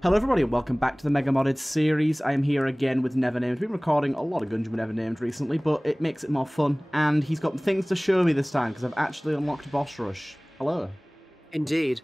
Hello everybody and welcome back to the Mega Modded series. I am here again with Nevernamed. I've been recording a lot of Gungeon with Nevernamed recently, but it makes it more fun. And he's got things to show me this time, because I've actually unlocked Boss Rush. Hello. Indeed.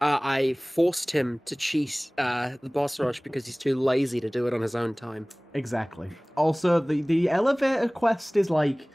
Uh, I forced him to cheat uh, the boss rush because he's too lazy to do it on his own time. Exactly. Also, the, the elevator quest is like...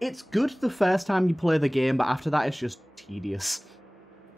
It's good the first time you play the game, but after that it's just tedious.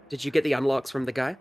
Did you get the unlocks from the guy?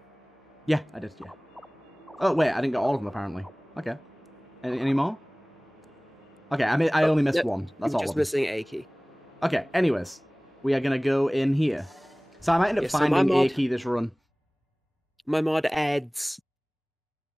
Yeah, I did, yeah. Oh, wait, I didn't get all of them, apparently. Okay. Any, any more? Okay, I mean, I only missed one. That's all just missing a key. Okay, anyways. We are going to go in here. So I might end up Yeah, so my finding a key this run. My mod adds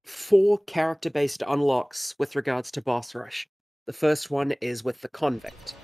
four character-based unlocks with regards to boss rush. The first one is with the convict.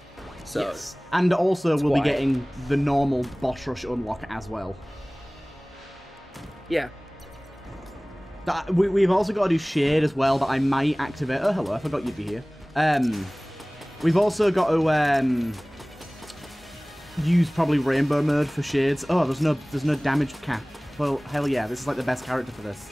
So yes. And also, we'll be getting the normal boss rush unlock as well. yeah, That, we, we've also got to do shade as well that I might activate. Oh, hello, I forgot you'd be here. Um, we've also got to um, use probably rainbow mode for shades. Oh, there's no there's no damage cap. Well, hell yeah, this is like the best character for this.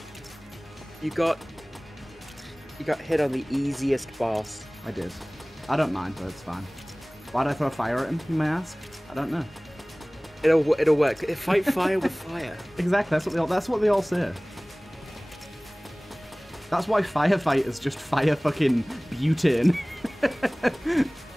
you got you got hit on the easiest boss. I did. I don't mind, but it's fine. Why did I throw fire at him, you may ask? I don't know. It'll it'll work. Fight fire with fire. Exactly, that's what they all, that's what they all say. That's why firefighters just fire fucking butane.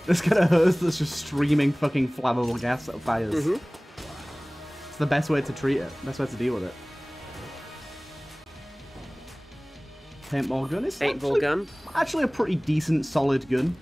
This kind of hose that's just streaming fucking flammable gas that fires. Mhm. It's the best way to treat it. Best way to deal with it. Paintball gun is Paintball actually, gun. actually a pretty decent, solid gun.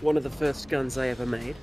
One of the first guns I ever made.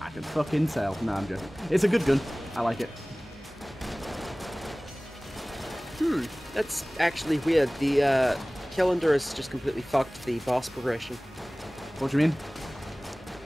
I can fucking tell. No, I'm joking. It's a good gun. I like it. Hmm, that's actually weird. The uh, calendar has just completely fucked the boss progression. What do you mean?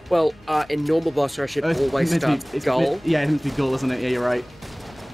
Well, uh, in normal boss rush, it Oh, always be- starts it's Gull. meant- yeah, it meant to be Gull, isn't it? Yeah, you're right.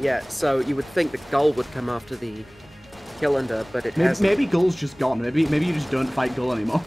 Yeah, so you would think the Gull would come after the calendar, but it Maybe, hasn't. maybe Gull's just gone. Maybe maybe you just don't fight Gull anymore.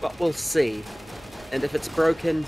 But we'll see. And if it's broken,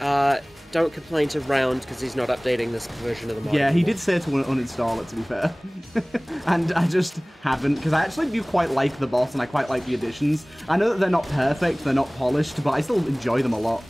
uh, don't complain to Round because he's not updating this version of the mod. Yeah, he did say to un- uninstall it, to be fair. and I just haven't, because I actually do quite like the boss and I quite like the additions. I know that they're not perfect, they're not polished, but I still enjoy them a lot.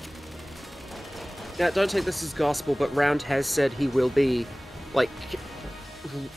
Now, don't take this as gospel, but Round has said he will be, like,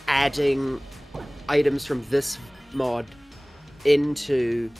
adding items from this mod into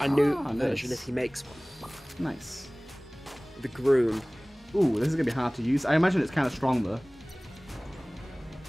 a new Ah, version if he makes one. Nice. The Groom. Ooh, this is going to be hard to use. I imagine it's kind of strong, though.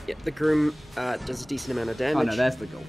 Yep, the Groom uh, does a decent amount of damage. Oh, no, there's the Gull.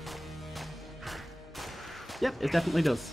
Yep, it definitely does.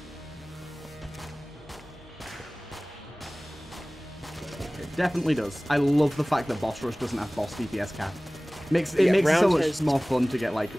It definitely does. I love the fact that Boss Rush doesn't have boss DPS cap. Makes it Yeah, makes it so much has- more fun to get like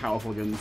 powerful guns.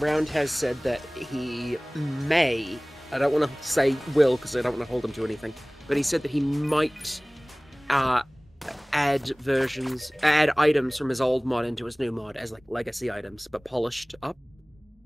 Round has said that he may, I don't want to say will because I don't want to hold him to anything, but he said that he might uh, add versions, add items from his old mod into his new mod as like legacy items, but polished up.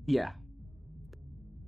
Yeah.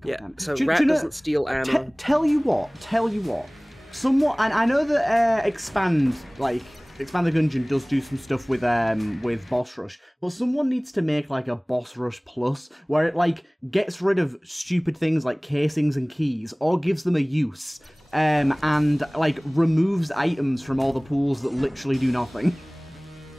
Yeah, Damn. so Do- do Rat know- doesn't steal Te- ammo. tell you what, tell you what. Somewhat, and I know that uh, expand like expand the gungeon does do some stuff with um with boss rush, but someone needs to make like a boss rush plus where it like gets rid of stupid things like casings and keys, or gives them a use, um and like removes items from all the pools that literally do nothing.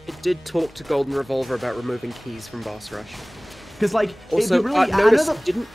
It did talk to Golden Revolver about removing keys from boss rush. Because like Also, really, uh, I know notice didn't.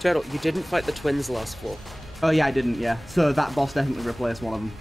Turtle, you didn't fight the twins last floor. Oh yeah, I didn't. Yeah, so that boss definitely replaced one of them.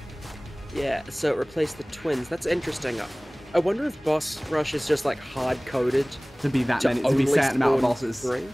Yeah, so it replaced the twins. That's interesting. I- I wonder if boss rush is just like hard coded To be that to many, to be certain amount of bosses. three.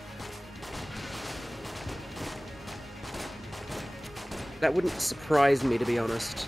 That wouldn't surprise me, to be honest.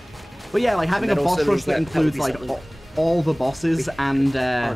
But yeah, like having a boss rush that that includes like all, all the bosses and uh,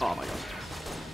oh my god,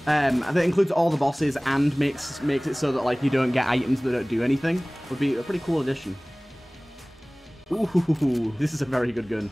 um, that includes all the bosses and makes makes it so that like you don't get items that don't do anything would be a pretty cool addition. Ooh, this is a very good gun.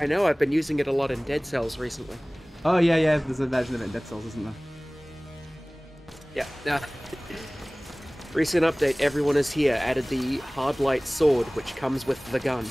I know, I've been using it a lot in Dead Cells recently. Oh yeah, yeah. There's a version of it in Dead Cells, isn't there? Yeah. Now, Recent update, everyone is here, added the hard light sword, which comes with the gun.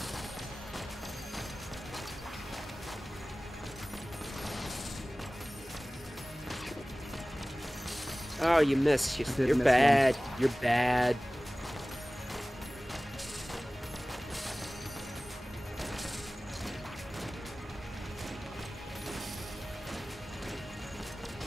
Oh, you missed. You're, you're miss bad. You're bad.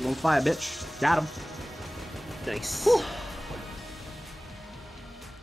Low fire, bitch. Got him. Nice. Whew.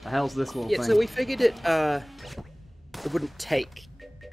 The hell's this little Yeah, thing? so we figured it uh it wouldn't take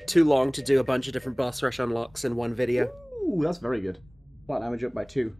too long to do a bunch of different boss rush unlocks in one video. Ooh, that's very good. Flat damage up by two.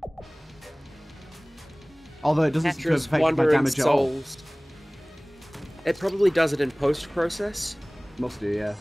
Although it doesn't Petra's affect my Wandering damage at all. Souls. It probably does it in post process, Must do, yeah.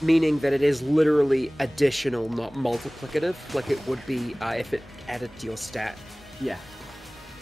meaning that it is literally additional, not multiplicative, like it would be uh, if it added to your stat. Yeah.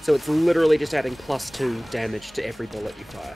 So it's literally just adding plus two damage to every bullet you fire.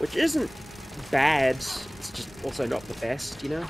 Which isn't bad, it's just also not the best, you know?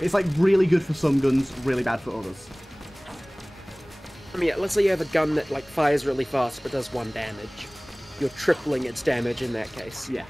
It's like really good for some guns, really bad for others. I mean, let's say you have a gun that like fires really fast but does one damage. You're tripling its damage in that case. Yeah.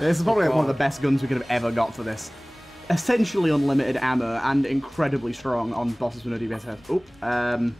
This is probably like one of the best guns we could have ever got for this. Essentially unlimited ammo and incredibly strong on bosses with no DPS health. Oh, um,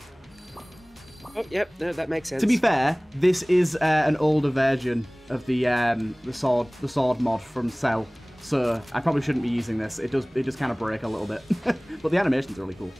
Oh, yep, no, that makes sense. to be fair, this is uh, an older version of the um, the sword the sword mod from Cel, so I probably shouldn't be using this. It does it does kind of break a little bit, but the animation's really cool.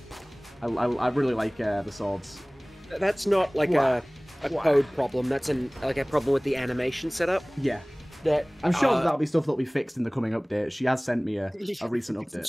I, I, I really like uh, the swords. That's not like Wha- a, a Wha- code problem. That's an like a problem with the animation setup. Yeah, That I'm sure uh, that'll be stuff that'll be fixed in the coming update. She has sent me a, a recent update.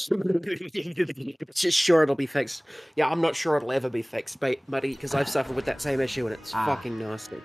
Sure it'll be fixed. Yeah, I'm not sure it'll ever be fixed, ba- buddy, because I've suffered with that same issue and it's Ah. fucking nasty.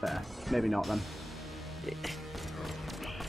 Fair. Maybe not then.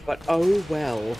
But oh well.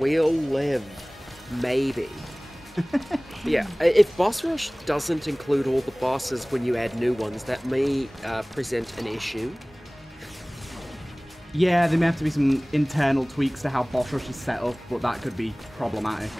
We'll live. Maybe. yeah, if Boss Rush doesn't include all the bosses when you add new ones, that may uh, present an issue. Yeah, there may have to be some internal tweaks to how Boss Rush is set up, but that could be problematic.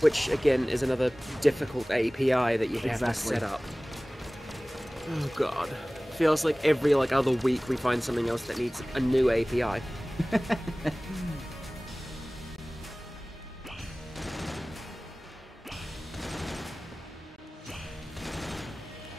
Which, again, is another difficult API that you have Exactly. to set up. Oh god. Feels like every like other week we find something else that needs a new API.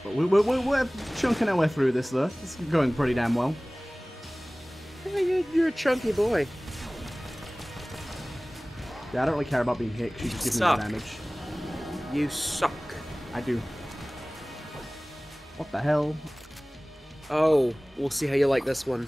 But we, we, we, we're chunking our way through this, though. It's going pretty damn well. Yeah, you're, you're a chunky boy. Yeah, I don't really care about being hit. She just gives me Suck. damage. You suck. I do. What the hell? Oh, we'll see how you like this one.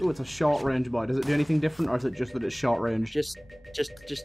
Oh, it's a short range boy. Does it do anything different, or is it just that it's short range? Just, just, just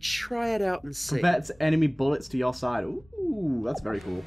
try it out and see. Converts enemy bullets to your side. Ooh, that's very cool.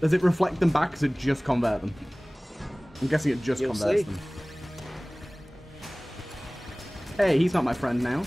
Does it reflect them back? Does it just convert them? I'm guessing it just You'll converts see. them. Hey, he's not my friend now.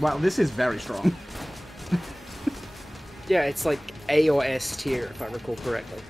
Wow, this is very strong. Yeah, it's like A or S tier, if I recall correctly.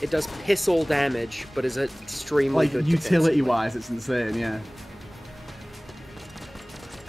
It does piss all damage, but is extremely like, good utility-wise, it's insane, yeah.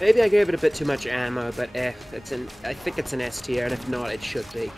Maybe I gave it a bit too much ammo, but eh, it's an. I think it's an S tier, and if not, it should be.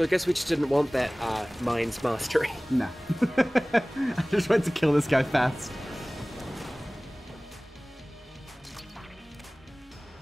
So I guess we just didn't want that uh, Mines Mastery. Nah. I just went to kill this guy fast.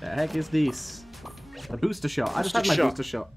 The heck is this? A booster shot. I just had my shot. booster shot.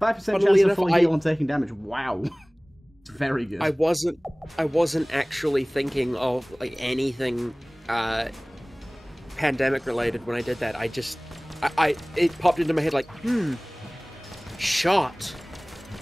Five percent Funnily chance of enough, fully I- heal and taking damage. Wow. it's very good. I wasn't. I wasn't actually thinking of like anything uh, pandemic related when I did that. I just. I, I it popped into my head like, hmm, shot,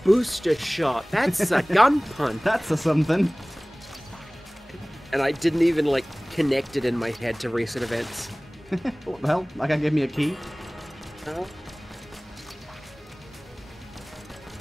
booster shot. That's a gun pun. That's a something. and I didn't even like connect it in my head to recent events. What the hell? That guy gave me a key. No.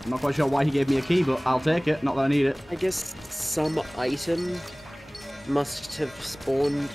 I'm not quite sure why he gave me a key, but I'll take it. Not that I need it. I guess some item must have spawned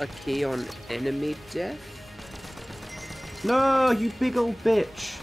a key on enemy death. No, you big old bitch.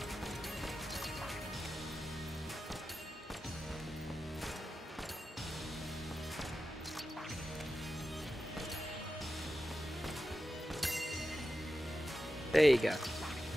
There you go.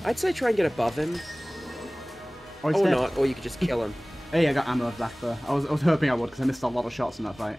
I'd say try and get above him, oh, Or, he's or dead. not, or you could just kill him. Hey, I got ammo back there. I was, I was hoping I would because I missed a lot of shots in that fight.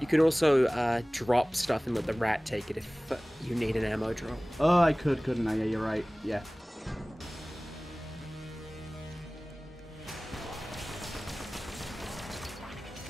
You can also uh, drop stuff and let the rat take it if uh, you need an ammo drop. Oh, I could, couldn't I? Yeah, you're right. Yeah.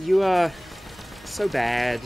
You are so bad.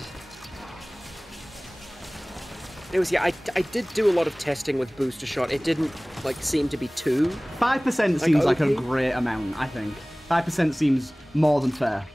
Anyways, yeah, I, I did do a lot of testing with booster shot. It didn't like seem to be too. Five percent Like seems like a great amount. I think five percent seems more than fair.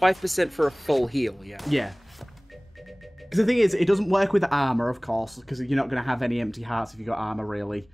Five percent for a full heal, yeah. Yeah. Because the thing is, it doesn't work with armor, of course, because you're not going to have any empty hearts if you've got armor, really,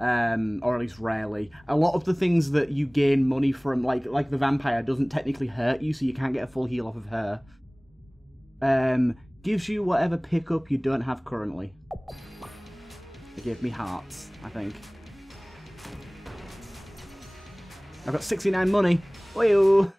um, or at least rarely. A lot of the things that you gain money from, like like the vampire, doesn't technically hurt you, so you can't get a full heal off of her. Um, gives you whatever pickup you don't have currently. It gave me hearts, I think. I've got 69 money. Whoa!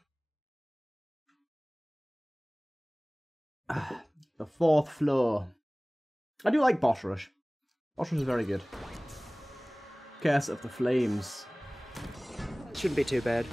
The fourth floor. I do like Boss Rush. Boss Rush is very good. Curse of the Flames. Shouldn't be too bad.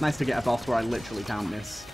Nice to get a boss where I literally can't miss.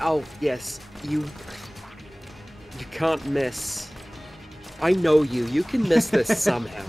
Oh yes, you. You can't miss. I know you. You can miss this somehow.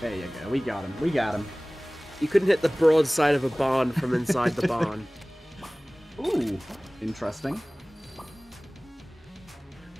There you go. We got him. We got him. You couldn't hit the broad side of a barn from inside the barn. Ooh, interesting.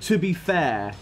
To be fair,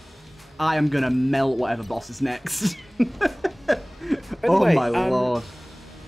I am gonna melt whatever boss is next. oh way, my um, lord.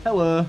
Hello.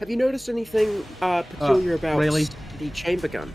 Have you noticed anything uh, peculiar about really? the chamber gun?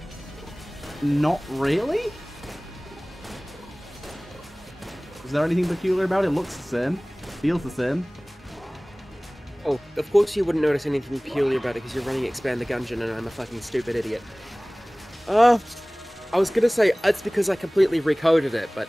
Not really? Is there anything peculiar about it? It looks the same. Feels the same. Oh, of course you wouldn't notice anything peculiar about it because you're running Expand the Gungeon and I'm a fucking stupid idiot. Uh, I was gonna say it's because I completely recoded it, but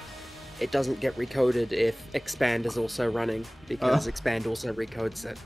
it doesn't get recoded if Expand is also running because Oh. Expand also recodes it.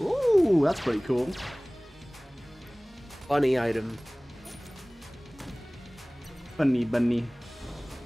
Ooh, that's pretty cool. Funny item. Bunny, bunny.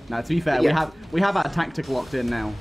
Now, to be fair, we have we have our tactic locked in now.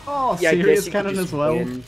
oh, Yeah, serious cannon as well. win.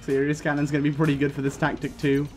Serious cannon's gonna be pretty good for this tactic too.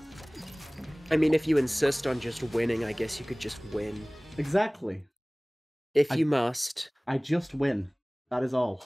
I mean, if you insist on just winning, I guess you could just win. Exactly. If I- you must. I just win. That is all.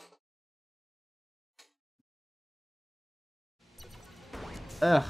Ugh.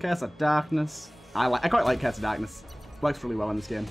Curse of Darkness. I like. I quite like Curse of Darkness. Works really well in this game.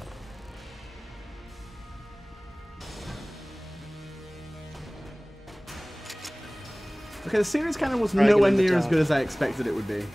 Okay, the serious cannon was Dragon nowhere near as good as I expected it would be.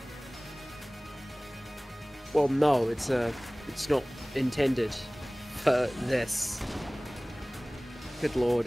Well, no, it's uh, it's not intended for this. Good lord.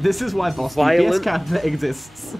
This is why Boston Violent- Canada exists.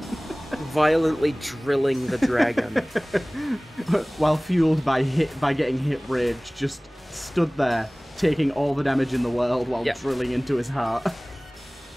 Violently drilling the dragon. While fueled by hit by getting hit rage, just stood there taking all the damage in the world while Yeah. drilling into his heart.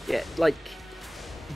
yeah, like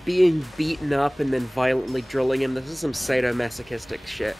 being beaten up and then violently drilling him. This is some sadomasochistic shit.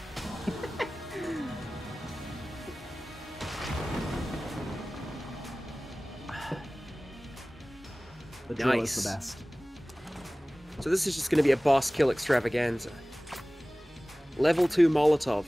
Drill is the Nice. best. So this is just going to be a boss kill extravaganza. Level two Molotov.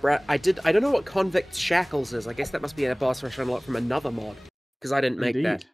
Bra- I did. I don't know what Convict Shackles is. I guess that must be a boss rush unlock from another mod because I didn't make that. Indeed.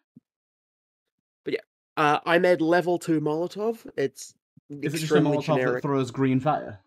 Uh, I made level two Molotov. It's Is it just a Molotov generic. that throws green fire?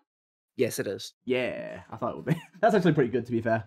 Yes, it is. Yeah, I thought it would be. That's actually pretty good, to be fair.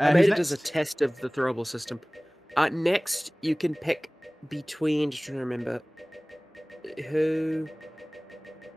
I Uh, made who's it as a test of the throwable system. Uh, next, you can pick between. Just trying to remember who.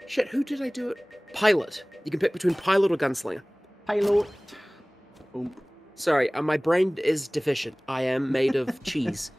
Shit, who did I do it? Pilot. You can pick between pilot or gunslinger. Pilot. Boom. Sorry, uh, my brain is deficient. I am made of cheese.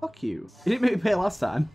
Fuck you. You didn't make me pay last time.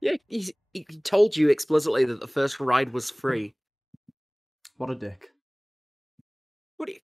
Yeah, he's, he told you explicitly that the first ride was free. What a dick. What do you?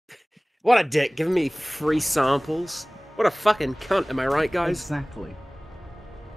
What a dick! Giving me free samples. What a fucking cunt! Am I right, guys? Exactly.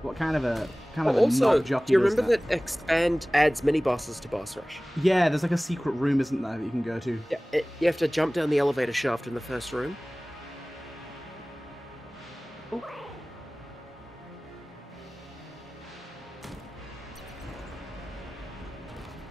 What kind of a kind of Oh, a also, jockey do you remember that? expand adds mini bosses to boss rush? Yeah, there's like a secret room, isn't there, that you can go to? Yeah, it, you have to jump down the elevator shaft in the first room.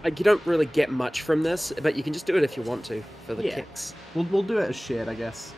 Like you don't really get much from this, but you can just do it if you want to for the Yeah. kicks, We'll we'll do it as shared, I guess.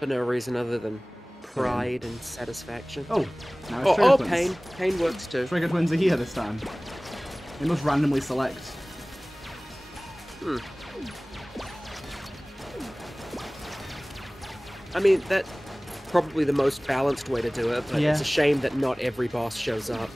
for no reason other than pride and satisfaction. Oh, now it's oh, oh Twins. pain, pain works too. Trigger Twins are here this time. They must randomly select. Hmm. I mean, that's probably the most balanced way to do it, but Yeah. it's a shame that not every boss shows up.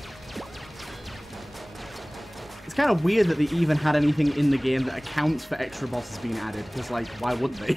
It's kind of weird that they even had anything in the game that accounts for extra bosses being added, because, like, why wouldn't they?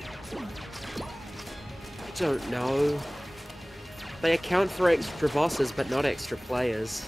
I don't know. They account for extra bosses, but not extra players.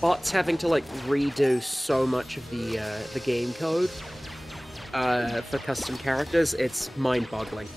Bots having to like redo so much of the uh, the game code uh, for custom characters, it's mind-boggling.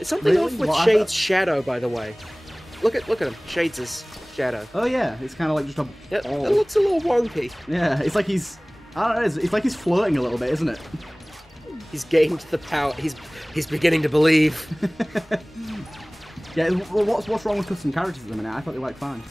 It's something Really? off with What? Shade's shadow, by the way. Look at look at him, Shades' shadow. Oh yeah, it's kind of like just a It, ball. it looks a little wonky. Yeah, it's like he's. I don't know. It's, it's like he's floating a little bit, isn't it? He's gained the power. He's he's beginning to believe. Yeah. Well, what's what's wrong with custom characters at the minute? I thought they were like fine.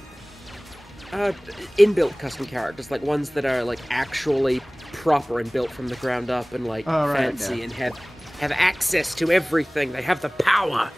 Uh, inbuilt custom characters, like ones that are like actually proper and built from the ground up and like Oh, right, fancy okay. and have have access to everything. They have the power.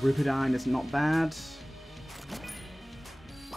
Rupidine is not bad.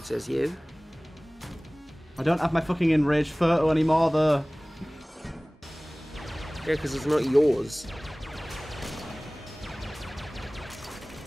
Says you. I don't have my fucking enraged photo anymore, though. Yeah, because it's not yours.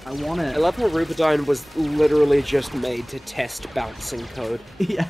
I want it. I love how Rubidine was literally just made to test bouncing code. Yeah.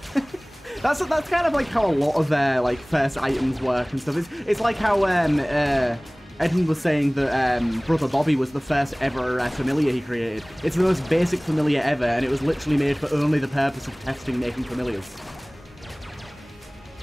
that's that's kind of like how a lot of their like first items work and stuff. It's it's like how um uh Edmund was saying that um, Brother Bobby was the first ever uh, familiar he created. It's the most basic familiar ever, and it was literally made for only the purpose of testing making familiars.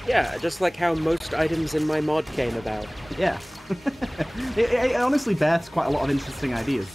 Yeah, just like how most items in my mod came about. Yeah. it, it, honestly births quite a lot of interesting ideas.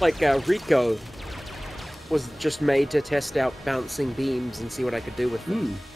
Like uh, Rico was just made to test out bouncing beams and see what I could do with them. Hmm.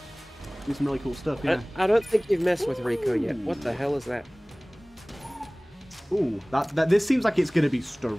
Do some really cool stuff, yeah. I, I don't think you've messed with Rico yet. What the hell is that? Ooh, that, that this seems like it's going to be strong.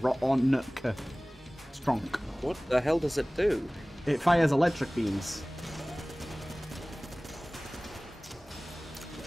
Strong. What the hell does it do? It fires electric beams.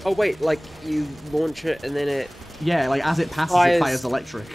Oh wait, like you launch it and then it. Yeah, like as it passes, Fires- it fires electric.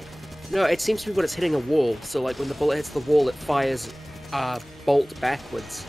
No, it seems to be when it's hitting a wall. So like when the bullet hits the wall, it fires uh, bolt backwards.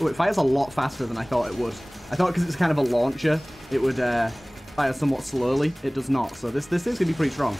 Oh, it fires a lot faster than I thought it would. I thought because it's kind of a launcher, it would uh, fire somewhat slowly. It does not. So this this is gonna be pretty strong.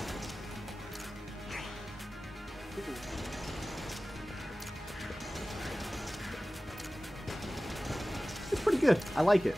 It's pretty good. I like it.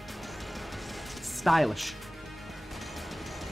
It's stylish.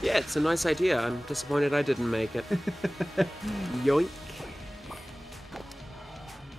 Yeah, it's a nice idea. I'm disappointed I didn't make it. Yoink.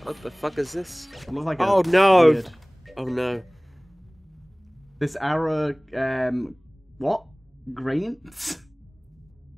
What the fuck is this? Like Oh, no. weird- Oh no. This arrow, um, what? Gradients?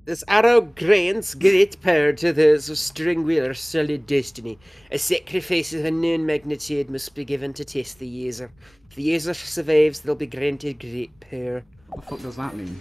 This arrow grants great power to those of string wheeler solid destiny. A sacrifice of unknown magnitude must be given to test the user. If the user survives, they'll be granted great power. What the fuck does that mean?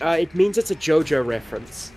Uh, it means it's a JoJo reference.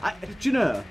I, do you know?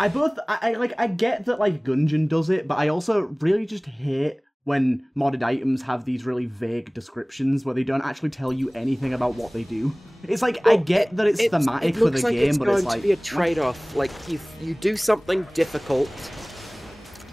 I both I, I like I get that like Gungeon does it, but I also really just hate when modded items have these really vague descriptions where they don't actually tell you anything about what they do. It's like I get that it's thematic it for the like game, it's but going it's like to be a trade-off. Like you, you do something difficult,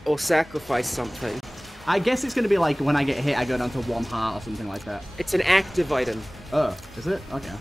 or sacrifice something. I guess it's gonna be like when I get hit, I go down to one heart or something like that. It's an active item. Oh, is it? Okay.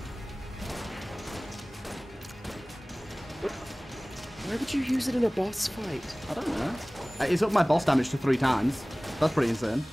Why would you use it in a boss fight? I don't know. Uh, It's up my boss damage to three times. That's pretty insane.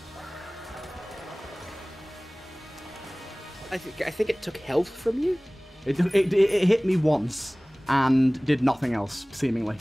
I think I think it took health from you. It, it, it hit me once and did nothing else, seemingly.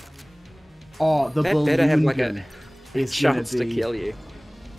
Oh, the balloon better have like gun a is chance to be- kill you.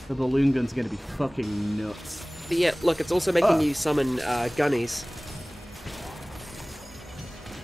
The balloon gun's gonna be fucking nuts. But yeah, look, it's also making Oh. you summon uh, gunnies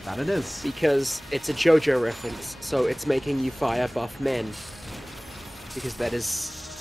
That it is. because it's a JoJo reference. So it's making you fire buff men because that is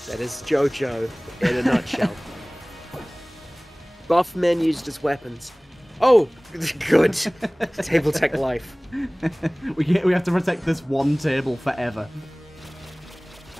that is JoJo in a nutshell. buff men used as weapons. Oh, good. Table tech life. we get, we have to protect this one table forever.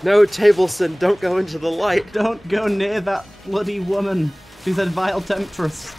No, Tableson, don't go into the light. Don't go near that bloody woman. She's a vile temptress.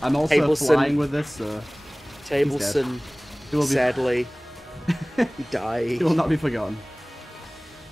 I'm also Abelson. flying with this, so Tableson, he will be sadly, he he will not be forgotten.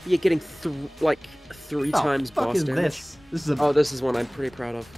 You're getting th- like three Oh, times boss damage. this? This is a Oh, this is one I'm pretty proud of.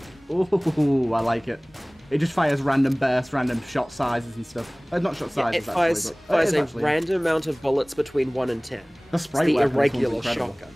Ooh, I like it. It just fires random bursts, random shot sizes and stuff. Uh, not shot Yeah, it sizes, fires, actually, but uh, it fires a actually. random amount of bullets between 1 and 10. The It's sprite the irregular shotgun.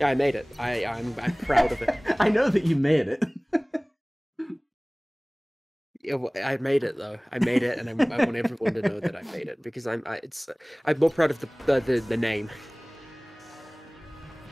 Yeah, I made it. I, I'm, I'm proud of it. I know that you made it. Yeah, well, I made it though. I made it, and I, I want everyone to know that I made it because I'm. I, it's. I'm more proud of the the, the, the name.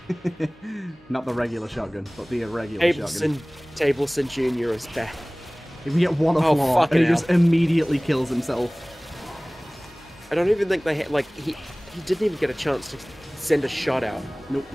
not the regular shotgun, but the irregular shotgun. Tableson, Tableson Junior is back. If we get one Oh, flaw, and he hell. just immediately kills himself. I don't even think they had like he. He didn't even get a chance to send a shot out. Nope.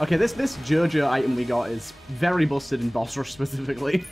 Okay, this this JoJo item we got is very busted in boss rush specifically.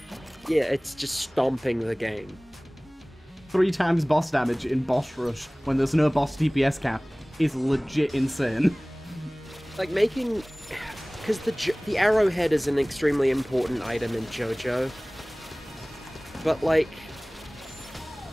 Yeah, it's just stomping the game. Three times boss damage in boss rush when there's no boss DPS cap is legit insane. like making because the the arrowhead is an extremely important item in JoJo, but like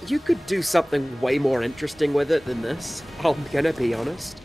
you could do something way more interesting with it than this. I'm gonna be honest.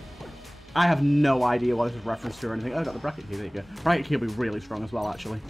I have no idea what this is reference to or anything. Oh, I got the bracket key. There you go. Bracket key will be really strong as well, actually.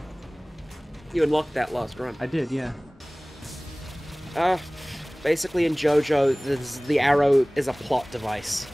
You unlocked that last run. I did, yeah. Uh, basically in JoJo, the, the arrow is a plot device.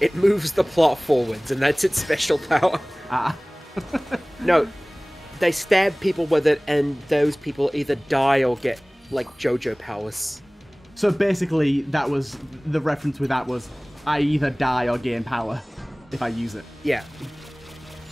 It moves the plot forwards, and that's its special power. Ah, No, they stab people with it, and those people either die or get like JoJo powers. so basically, that was the reference with that was I either die or gain power if I use it. Yeah,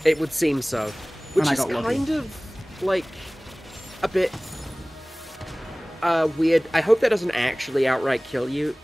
it would seem so. Which is got lucky. kind of like a bit uh, weird. I hope that doesn't actually outright kill you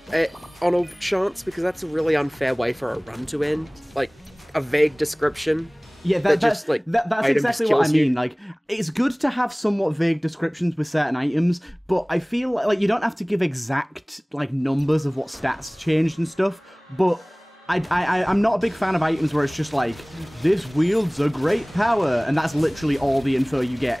uh, on a chance, because that's a really unfair way for a run to end. Like a vague description. Yeah, That that, just, like, that, that's exactly what I kills you. mean. Like, it's good to have somewhat vague descriptions with certain items, but I feel like, like you don't have to give exact like numbers of what stats changed and stuff. But I, I, I- I'm not a big fan of items where it's just like this wields a great power, and that's literally all the info you get,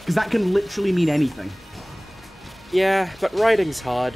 because that can literally mean anything. Yeah, but writing's hard.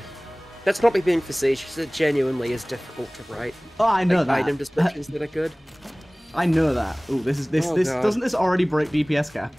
That's not me being facetious. It genuinely is difficult to write. Oh, I know Like, that. item descriptions that are good. I know that. Ooh, this is this Oh, this God. doesn't this already break DPS cap?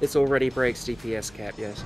This already breaks DPS cap, yes.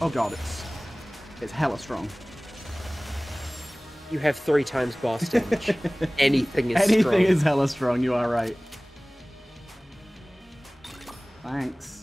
Oh god, it's it's hella strong. You have three times boss damage. Anything is strong. Anything strong. is hella strong, you are right. Thanks.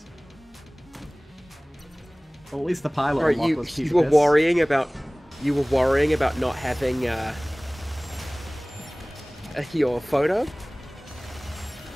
Well, at least the pilot unlock you, you were worrying about you were worrying about not having uh, uh, your photo.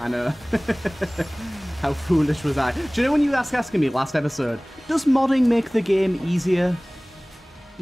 I know. How foolish was I? Do you know when you asked asking me last episode, does modding make the game easier?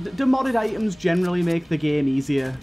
D- do modded items generally make the game easier?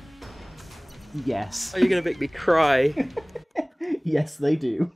Yes. Are you gonna make me cry? yes, they do.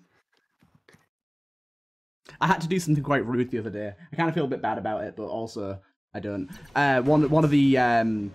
I had to do something quite rude the other day. I kind of feel a bit bad about it, but also I don't. Uh, one one of the um,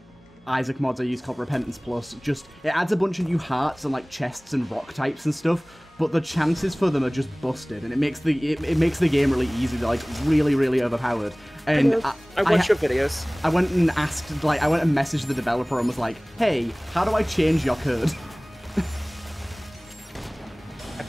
Isaac mods I use called Repentance Plus just it adds a bunch of new hearts and like chests and rock types and stuff, but the chances for them are just busted, and it makes the it, it makes the game really easy, like really really overpowered. And I, I watch ha- your videos. I went and asked, like, I went and messaged the developer and was like, "Hey, how do I change your code?"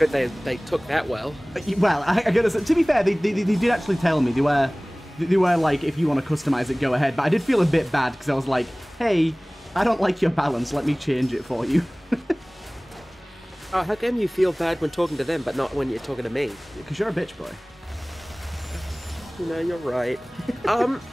Bet they they took that well. Well, I, I gotta say, to be fair, they, they, they did actually tell me. They were, they were like, if you want to customize it, go ahead. But I did feel a bit bad because I was like, hey, I don't like your balance. Let me change it for you. Oh, how come you feel bad when talking to them, but not when you're talking to me? Because you're a bitch boy. You know, you're right. um.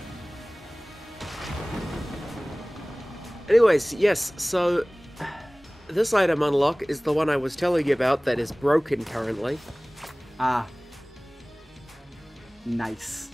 Anyways, yes. So this item unlock is the one I was telling you about that is broken currently. Ah. Nice.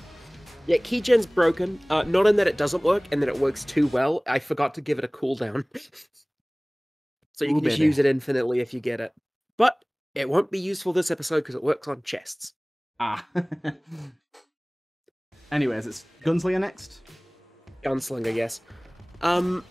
Yeah, keygen's broken. Uh, not in that it doesn't work and that it works too well. I forgot to give it a cooldown. so you Ooh, can just baby. use it infinitely if you get it. But it won't be useful this episode because it works on chests. Ah. Anyways, it's Gunslinger next. Gunslinger, yes. Um.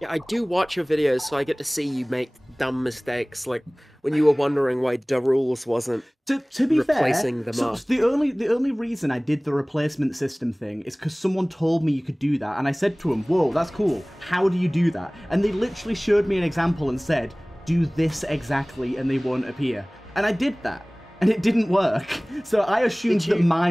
Yeah, I do watch your videos, so I get to see you make dumb mistakes, like when you were wondering why the rules wasn't. To, to be Replacing fair, them so, up. so the only the only reason I did the replacement system thing is because someone told me you could do that, and I said to them, "Whoa, that's cool. How do you do that?" And they literally showed me an example and said, "Do this exactly, and they won't appear." And I did that, and it didn't work. So I assumed that my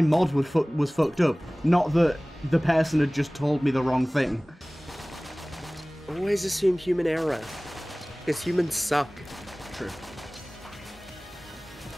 mod would fu- was fucked up, not that the person had just told me the wrong thing. Always assume human error, because humans suck. True.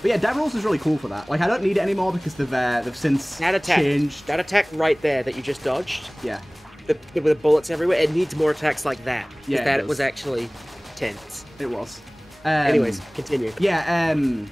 But yeah, Dev Rules is really cool for that. Like, I don't need it anymore because they've uh, they've since That attack, changed. that attack right there that you just dodged, Yeah. the, the, with the bullets everywhere, it needs more attacks like that. Yeah, it that does. was actually tense. It was. Um, Anyways, continue. yeah. Um,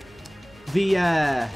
the uh,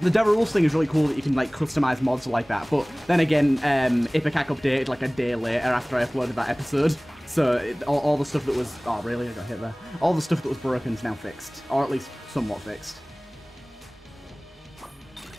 the Devil Rules thing is really cool that you can like customize mods like that. But then again, um, Ipecac updated like a day later after I uploaded that episode. So it, all, all the stuff that was oh really I got hit there. All the stuff that was broken is now fixed, or at least somewhat fixed.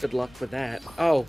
Good luck with that. Oh,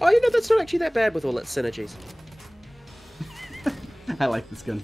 oh, you know that's not actually that bad with all its synergies. I like this gun.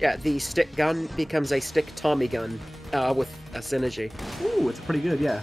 Yeah, the stick gun becomes a stick Tommy gun uh, with a synergy. Ooh, it's pretty good. Yeah.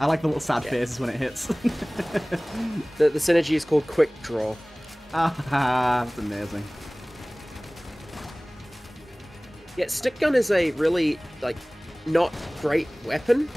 I like the little sad Yeah. faces when it hits. The, the synergy is called Quick Draw. ah, that's amazing. Yeah, stick gun is a really like not great weapon,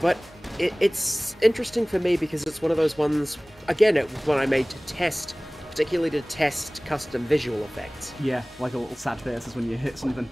but it, it's interesting for me because it's one of those ones. Again, it was one I made to test, particularly to test custom visual effects. Yeah, like a little sad faces when you hit something.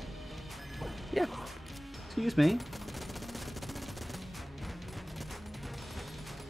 Yeah, Excuse me.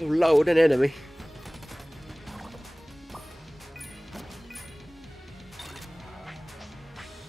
Load an enemy.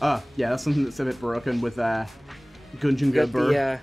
Oh, yeah, that's something that's a bit broken with uh, Gungeon the, uh...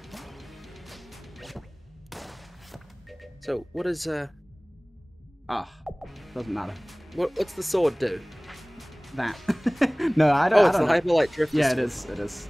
So what is uh Ah, doesn't matter. what what's the sword do? That. no, I don't. Oh, I it's the don't hyperlight drift. Yeah, it is. It is.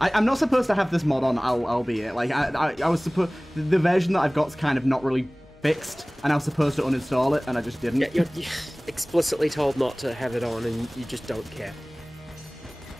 I, I'm not supposed to have this mod on. I'll, I'll be it. like I, I, I was supposed the, the version that I've got's kind of not really fixed, and I was supposed to uninstall it, and I just didn't. Yeah, you're, you're explicitly told not to have it on, and you just don't care.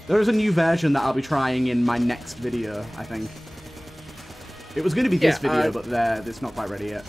There is a new version that I'll be trying in my next video. I think. It was going to be this Yeah, video, uh, but there, it's not quite ready yet.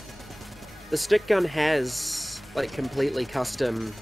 The stick gun has like completely custom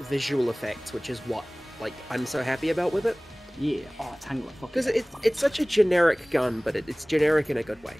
visual effects, which is what like I'm so happy about with it Yeah. Oh, Tangler. Fuck because it's it's such a generic gun, but it, it's generic in a good way.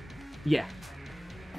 Yeah.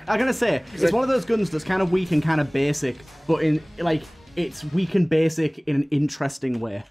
I'm gonna say it's it- one of those guns that's kind of weak and kind of basic, but in like it's weak and basic in an interesting way.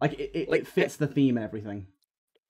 Like it, it, Like, it fits the theme and everything.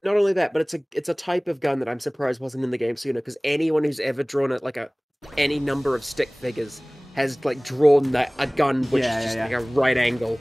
Not only that, but it's a it's a type of gun that I'm surprised wasn't in the game sooner. Because anyone who's ever drawn it like a any number of stick figures has like drawn that a gun which Yeah, is just yeah, like a right angle.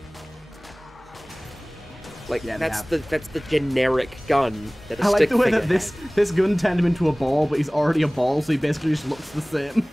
Like Yeah, that's the that's the generic gun that a I like the way that this has. this gun turned him into a ball, but he's already a ball, so he basically just looks the same.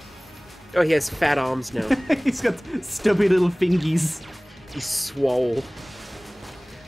Oh, he has fat arms now. he's got stubby little fingies. He's swole.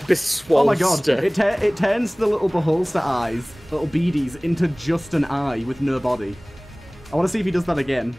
Beswolster. Oh my god! It it turns the little beholster eyes, little beadies, into just an eye with no body. I want to see if he does that again.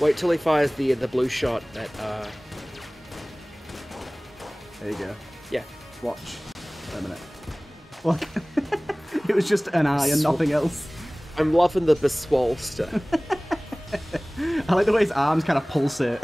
Wait till he fires the the blue shot at uh There you go. Watch. Wait a minute. Look. it was just an eye and nothing else. I'm loving the Beswolster. I like the way his arms kind of pulsate.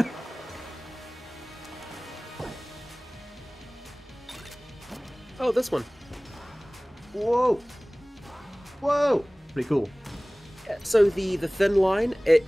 oh, this one. Whoa! Whoa! Pretty cool. Yeah, So the the thin line, it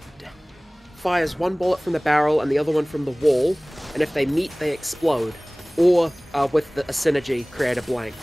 fires one bullet from the barrel and the other one from the wall, and if they meet, they explode. Or, uh, with the, a synergy, create a blank.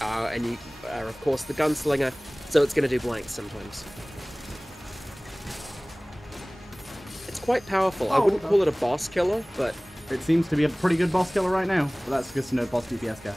Uh, and you are, of course, the gunslinger, so it's going to do blanks sometimes. It's quite powerful. I Oh, wouldn't uh, call it a boss killer, but It seems to be a pretty good boss killer right now, but that's just no boss DPS guy.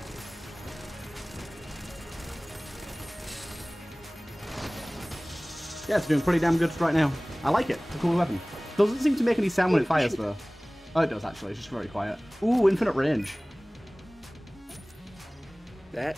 Yeah, it's doing pretty damn good right now. I like it. It's a cool weapon. Doesn't seem to make any sound when it fires, though. Oh, it does, actually. It's just very quiet. Ooh, infinite range. That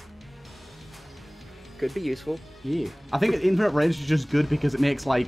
could be useful. Yeah. I think infinite range is just good because it makes, like,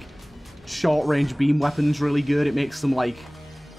short-range beam weapons really good. It makes some, like,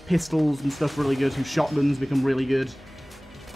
pistols and stuff really good. Some shotguns become really good.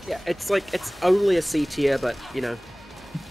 Yeah, it's like, it's only a C tier, but, you know,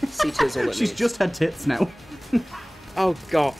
C tier's all it She's needs. just had tits now. Oh god.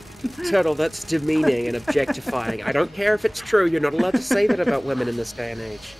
Turtle, that's demeaning and objectifying. I don't care if it's true, you're not allowed to say that about women in this day and age.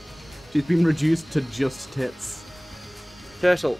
She's been reduced to just tits. Turtle.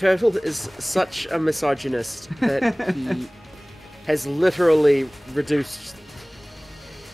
Turtle is such a misogynist that he has literally reduced.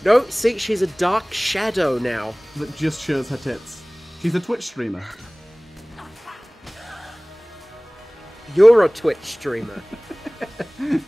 No, see, she's a dark shadow now. that just shows her tits. She's a Twitch streamer. You're a Twitch streamer.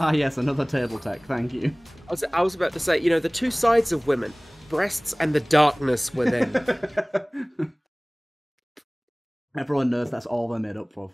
Ah, yes, another table tech. Thank you. I was, I was about to say, you know, the two sides of women breasts and the darkness within. Everyone knows that's all they're made up of.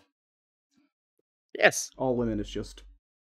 yes. All women is just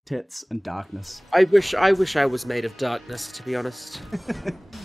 tits and darkness. I wish I wish I was made of darkness, to be honest.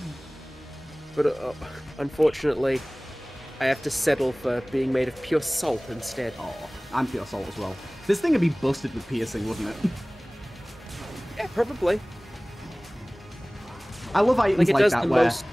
but uh, unfortunately, I have to settle for being made of pure salt instead. Oh, and pure salt as well. This thing would be busted with piercing, wouldn't it? Yeah, probably. I love items Like like, that the where, most.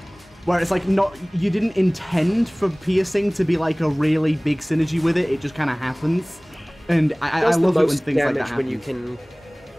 Where it's like not you didn't intend for piercing to be like a really big synergy with it. It just kind of happens, and I, I, does I the love it when things like that when you can.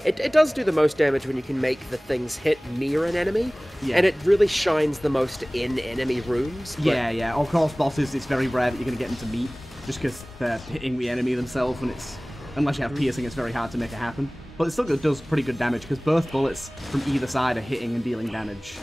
It, it does do the most damage when you can make the things hit near an enemy, Yeah. and it really shines the most in enemy rooms. Yeah, yeah. Of course, bosses. It's very rare that you're gonna get them to meet, just because they're hitting the enemy themselves, and it's unless you have mm-hmm. piercing, it's very hard to make it happen. But it still does pretty good damage because both bullets from either side are hitting and dealing damage.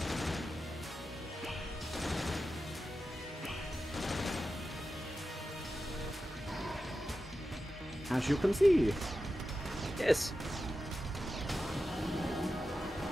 As you can see. Yes.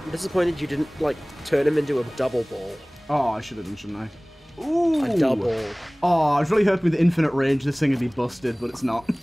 I'm disappointed you didn't like turn him into a double ball. Oh, I should have done, shouldn't I? Ooh! A double. Oh, I was really hoping with infinite range this thing would be busted, but it's not.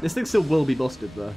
this thing still will be busted, though.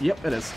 Yep, it is.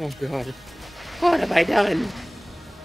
Oh god. What have I done?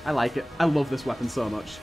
I like it. I love this weapon so much.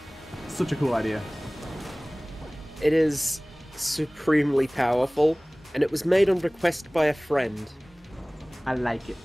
Such a cool idea. It is supremely powerful, and it was made on request by a friend. I like it.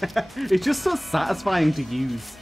it's just so satisfying to use.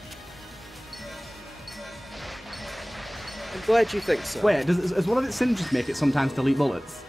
I'm glad you think so. Wait, does, does one of its synergies make it sometimes delete bullets?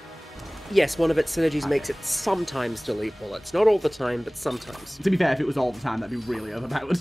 Yes, one of its synergies makes it sometimes delete bullets. Not all the time, but sometimes. To be fair, if it was all the time, that'd be really overpowered.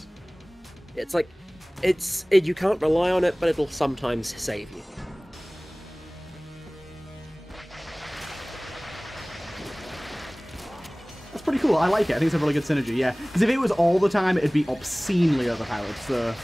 It's like, it's it, you can't rely on it, but it'll sometimes save you. That's pretty cool. I like it. I think it's a really good synergy, yeah. Because if it was all the time, it'd be obscenely overpowered, so...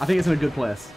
I think it's in a good place.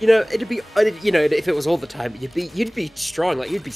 You know, it'd be, uh, you know, if it was all the time, you'd be, you'd be strong. Like you'd be,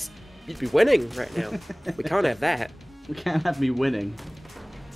you'd be winning right now. we can't have that. We can't have me winning.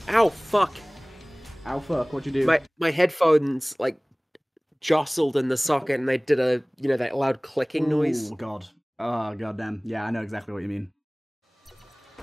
Ow, fuck. Ow, fuck, what'd you do? My my headphones like jostled in the socket, and they did a, you know, that loud clicking noise. Oh, God. Oh, goddamn. Yeah, I know exactly what you mean.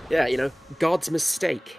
Yeah, you know, God's mistake.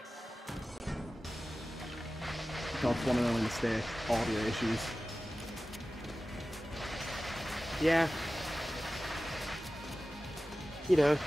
God's one and only mistake. Audio issues. Yeah. You know,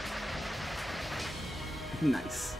Nice.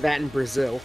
that in Brazil.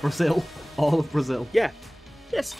Brazil. All of Brazil. Yeah. Yes.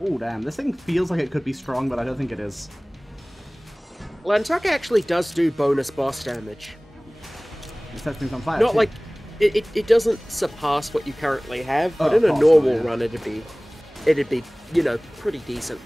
Oh, damn. This thing feels like it could be strong, but I don't think it is. Lantuck actually does do bonus boss damage. It sets things on fire. Not too. like it, it, it doesn't surpass what you currently have, but Oh, in a normal yeah. run it'd be it'd be, you know, pretty decent.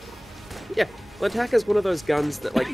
Yeah, Attack is one of those guns that, like,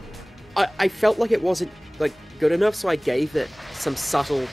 I, I felt like it wasn't, like, good enough, so I gave it some subtle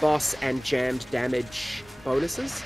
boss and jammed damage bonuses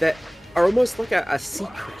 that are almost like a, a secret.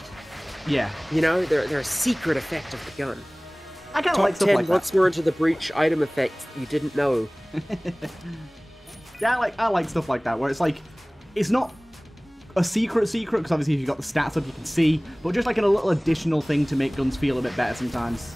Yeah. You know, they're, they're a secret effect of the gun. I kind of Top like stuff 10 like once that. we're into the breach item effect you didn't know. Yeah, I like I like stuff like that where it's like it's not a secret secret because obviously if you've got the stats up you can see, but just like a little additional thing to make guns feel a bit better sometimes.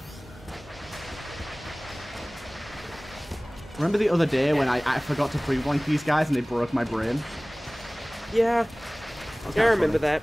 Remember the other day when I, I forgot to free blank these guys and they broke my brain? Yeah, yeah, I remember funny. that.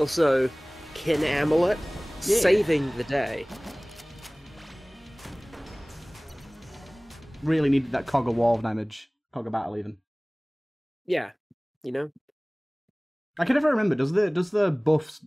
Also, Kin Amulet, Yeah. saving the day. Really needed that Cog of War damage. Cog of Battle even. Yeah, you know? I can never remember, does the does the buffs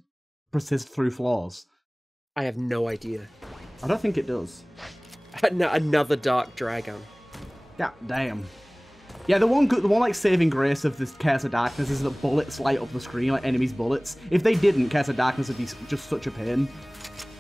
persist through floors? I have no idea. I don't think it does. An- Another Dark Dragon. God damn. Yeah, the one good, the one like saving grace of this Curse of Darkness is that bullets light up the screen like enemies' bullets. If they didn't, Curse of Darkness would be just such a pain.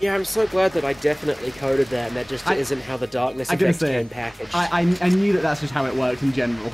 Yeah, I'm so glad that I definitely coded that, and that just I- isn't how the darkness I gotta effect say, came packaged. I, I I knew that that's just how it worked in general.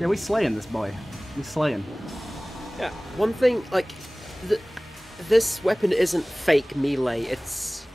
Yeah, we slaying this boy. We slaying. Yeah, one thing, like, th- this weapon isn't fake melee, it's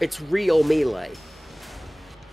it's real melee.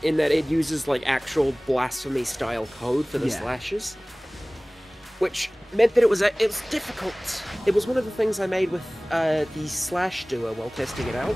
In that it uses, like, actual blasphemy style code for the Yeah. slashes. Which meant that it was a, it was difficult. It was one of the things I made with uh, the slash doer while testing it out.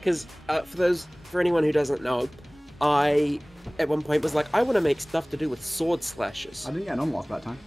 Because uh, for those, for anyone who doesn't know, I at one point was like, I want to make stuff to do with sword slashes. I didn't get an unlock that time.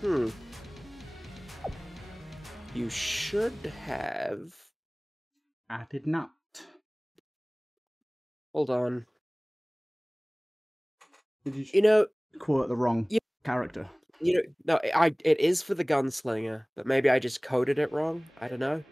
Hmm. You should have. I did not. Hold on. Did you You know, quote the wrong Yeah. character? you know, no, I it is for the gunslinger, but maybe I just coded it wrong. I don't know.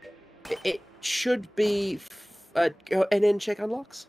It, it should be f- uh, and then check unlocks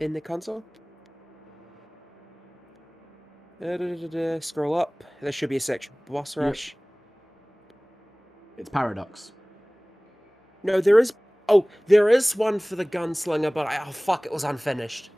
in the console. Da, da, da, Scroll up. There should be a section. Boss Yep. rush. It's Paradox. No, there is. Oh, there is one for the gunslinger, but I, oh fuck, it was unfinished.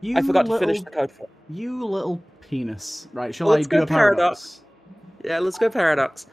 You I forgot to finish the code for it. You little penis. Right, shall I let's do go a paradox? Yeah, let's go paradox.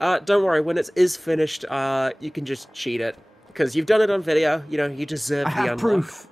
Uh, don't worry, when it is finished, uh, you can just cheat it because you've done it on video. You know, you deserve I the have unlock. proof.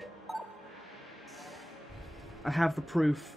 I have the proof.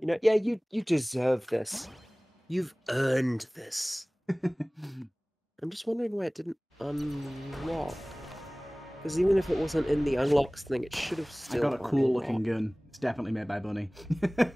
You know, yeah, you you deserve this. You've earned this. I'm just wondering why it didn't unlock. Because even if it wasn't in the unlocks thing, it should have still. I got a cool looking gun. It's definitely made by Bunny.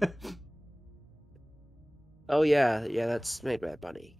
Oh yeah, yeah, that's made by Bunny.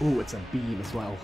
oh, it's a beam as well.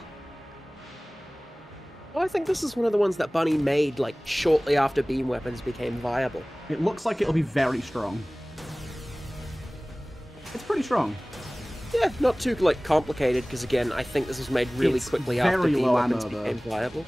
Well, I think this is one of the ones that Bunny made like shortly after beam weapons became viable. It looks like it'll be very strong. It's pretty strong. Yeah, not too like complicated because again, I think this was made really It's quickly after beam weapons ammo, though. became viable.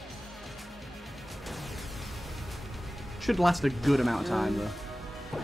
Should last a good amount of time mm. though.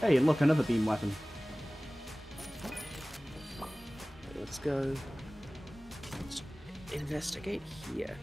Hey, look, another beam weapon. Let's go. Let's investigate here.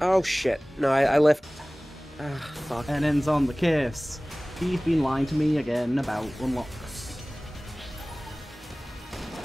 Oh shit! No, I, I left. Ah, fuck. And ends on the case. He's been lying to me again about unlocks.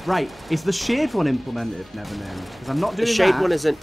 Right, is the shade one implemented? Never mind. Because I'm not doing The shade that one isn't.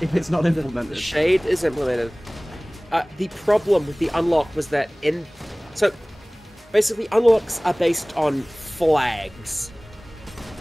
if it's not implemented. The shade is implemented. Uh, the problem with the unlock was that in so basically unlocks are based on flags.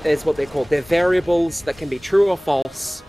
Is what they're called. They're variables that can be true or false.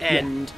And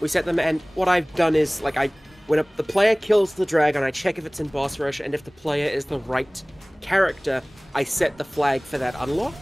we set them. And what I've done is like I when a, the player kills the dragon, I check if it's in boss rush, and if the player is the right character, I set the flag for that unlock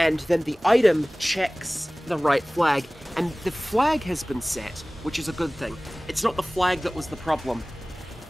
and then the item checks the right flag, and the flag has been set, which is a good thing. It's not the flag that was the problem.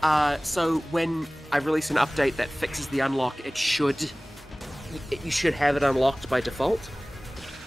Uh, so when I release an update that fixes the unlock, it should y- you should have it unlocked by default.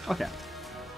Okay.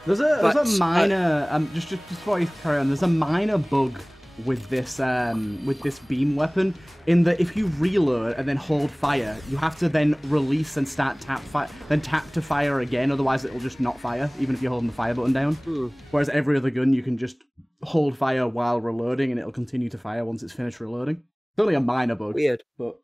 There's a But, there's a uh, minor um just just before you carry on. There's a minor bug with this um with this beam weapon in that if you reload and then hold fire, you have to then release and start tap fire, then tap to fire again. Otherwise, it'll just not fire even if you're holding the fire button down. Hmm. Whereas every other gun, you can just hold fire while reloading and it'll continue to fire once it's finished reloading. It's only a minor bug, Weird. but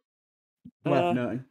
worth Uh, noting.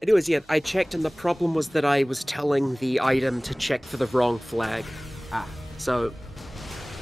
Anyways, yeah, I checked, and the problem was that I was telling the item to check for the wrong flag. Ah, So,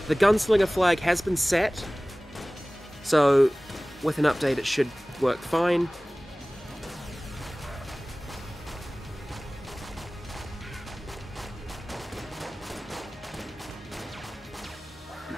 the gunslinger flag has been set. So, with an update, it should work fine.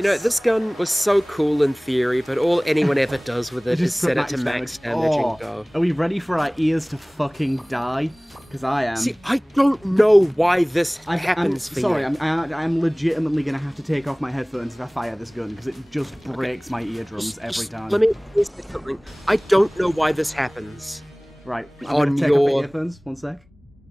You know, this gun was so cool in theory, but all anyone ever does with it is set it to max damage Oh, and go. Are we ready for our ears to fucking die? Because I am. See, I don't know why this I, happens I'm for sorry, you. I'm, I, I'm legitimately gonna have to take off my headphones if I fire this gun because it just breaks my eardrums every Just time. Let me say something. I don't know why this happens. Right, I'm on gonna take off my your- earphones. One sec.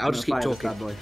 I'll I'm just keep talking.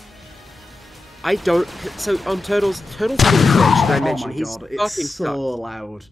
I don't. So on Turtles, Turtles did I Oh mention my he's god, fucking it's so loud.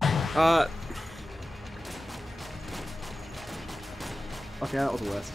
Uh, Okay, that was the worst.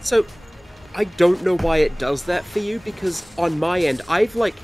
so I don't know why it does that for you because on my end, I've like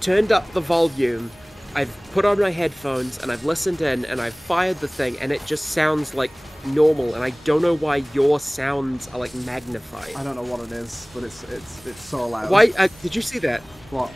turned up the volume, I've put on my headphones, and I've listened in, and I've fired the thing, and it just sounds like normal, and I don't know why your sounds are like magnified. I don't know what it is, but it's it's it's so loud. Why? Uh, did you see that? What?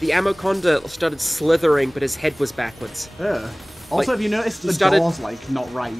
The Ammoconda started slithering, but his head was backwards. Ugh. Also, Like, have you noticed the started- door's like not right?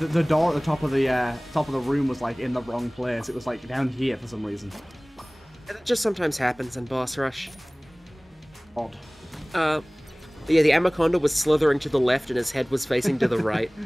The, the door at the top of the uh, top of the room was like in the wrong place. It was like down here for some reason. It just sometimes happens in Boss Rush. Odd. Uh, yeah, the Anaconda was slithering to the left and his head was facing to the right.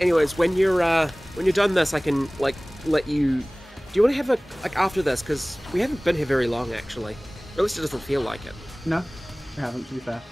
Anyways, when you're uh, when you're done this, I can like let you. Do you want to have a like after this? Because we haven't been here very long, actually. Or at least it doesn't feel like it. No, I haven't. To be fair.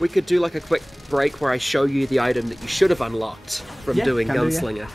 We could do like a quick break where I show you the item that you should have unlocked from Yeah, doing can do, yeah. Gunslinger.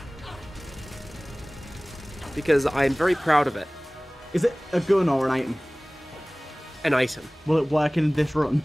Because I am very proud of it. Is it a gun or an item? An item. Will it work in this run?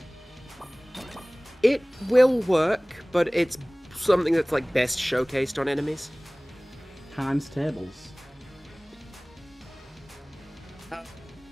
It will work, but it's something that's like best showcased on enemies. Times tables. Uh,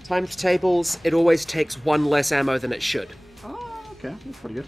times tables, it always takes one less ammo than it should. Oh, okay, that's pretty good.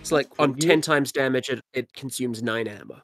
It's like on 10 times damage, it, it consumes 9 ammo.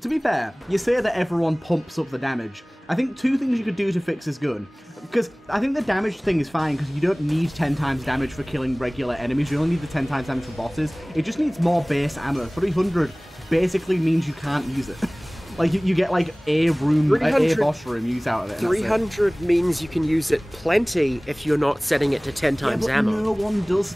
To be fair, you say that everyone pumps up the damage. I think two things you could do to fix this gun. Because I think the damage thing is fine because you don't need 10 times damage for killing regular enemies. You only need the 10 times damage for bosses. It just needs more base ammo. 300 basically means you can't use it. like, you, you get like a room, a, a boss room use out of it. and that's it. 300 means you can use it plenty if you're not setting it to 10 Yeah, times but ammo. no one does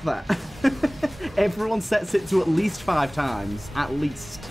that. Everyone sets it to at least five times. At least.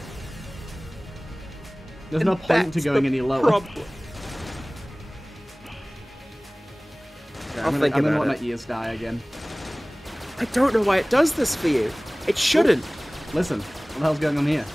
There's no point to going any lower. problem. I'll I'm gonna, think I'm gonna let it. my ears die again. I don't know why it does this for you. It shouldn't. Listen, what the hell's going on here?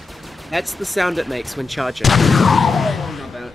That's the sound it makes when charging. Oh, God damn it.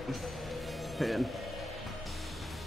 Pain.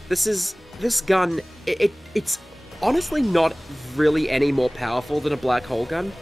This is this gun. It, it it's honestly not really any more powerful than a black hole gun.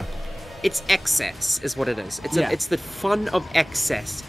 It's excess, is what it is. It's Yeah. a, it's the fun of excess.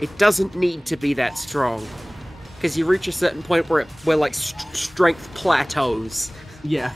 It doesn't need to be that strong, because you reach a certain point where it, where like st- strength plateaus. Yeah.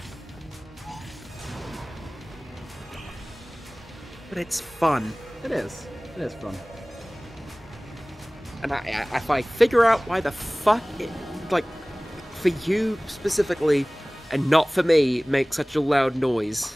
But it's fun, It is. It is fun. and I, I, if I figure out why the fuck it, like for you specifically, and not for me, make such a loud noise.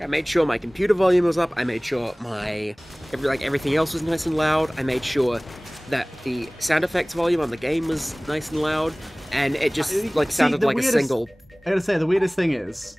I made sure my computer volume was up. I made sure my every, like everything else was nice and loud. I made sure that the sound effects volume on the game was nice and loud, and it just Uh, like sounded the like a single. I gotta say, the weirdest thing is,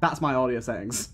that's my audio settings.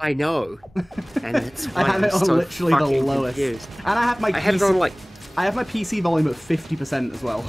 I know, and it's I have am it on so literally the lowest. confused. And I have my I had it on like I have my PC volume at 50% as well.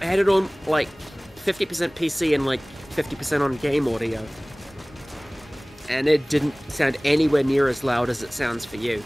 I had it on like 50% PC and like 50% on game audio. And it didn't sound anywhere near as loud as it sounds for you.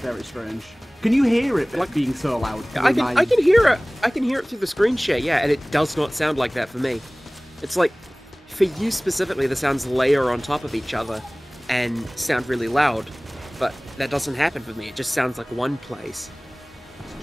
Very strange. Can you hear it Like- being so loud? I can I can hear it. I can hear it through the screen share, yeah, and it does not sound like that for me. It's like for you specifically, the sounds layer on top of each other and sound really loud. But that doesn't happen for me. It just sounds like one place.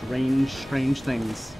Strange, strange things.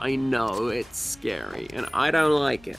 I know it's scary, and I don't like it.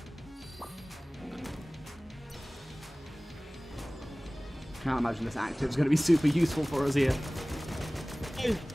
Can't imagine this active is going to be super useful for us here.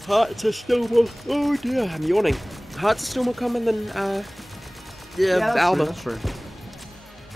Hearts are still more. Oh dear, I'm yawning. Hearts are still more common than uh, yeah, that's Alba. true. That's true.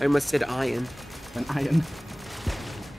I almost said iron. An iron.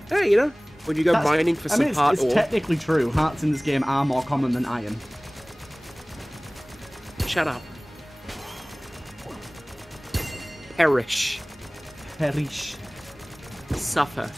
Hey, you know, when you go That's- mining for I some mean, it's, heart it's ore, technically true. Hearts in this game are more common than iron. shut up. Perish, Perish. suffer.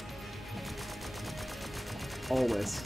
Always.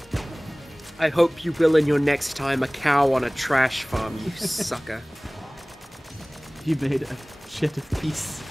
I hope you will in your next time a cow on a trash farm, you sucker. You made a shit of peace.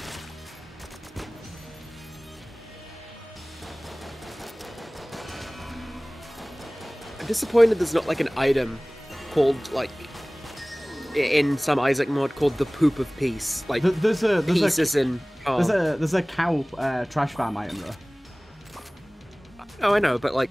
I'm disappointed there's not like an item called like in some Isaac mod called the poop of peace. Like Th- There's a there's peace a in. Oh. there's a there's a cow uh, trash farm item though. Oh, I know, but like,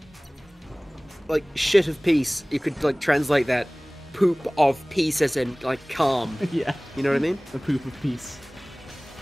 like shit of peace. You could like translate that poop of peace as in like calm. yeah, You know what I mean? the poop of peace.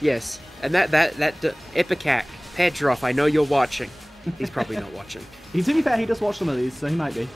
Yes. And that that that uh, Ipecac Pedroff, I know you're watching. He's probably not watching. He, to be fair, he does watch some of these, so he might be.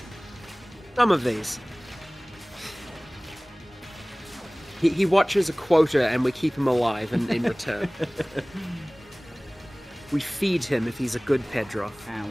Some of these. He, he watches a quota and we keep him alive in, in return. we feed him if he's a good Pedroff. Ow.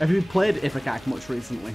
Have you played Ipecac much recently?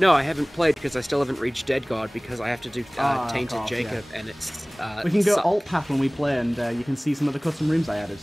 No, I haven't played because I still haven't reached Dead God because I have to do uh, of Tainted course, Jacob and it's. Uh, We can go suck. alt path when we play, and uh, you can see some of the custom rooms I added.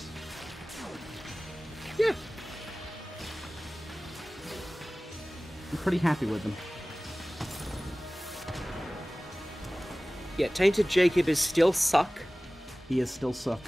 Yeah. I'm pretty happy with them. Yeah, Tainted Jacob is still suck. He is still suck.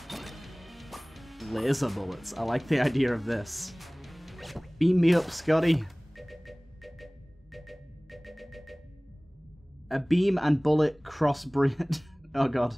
Laser bullets. I like the idea of this. Beam me up, Scotty. A beam and bullet crossbreed. oh god.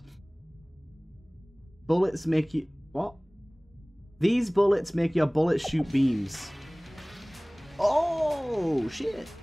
Bullets make you. What? These bullets make your bullets shoot beams. Oh, shit.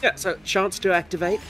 Yeah, so chance to activate.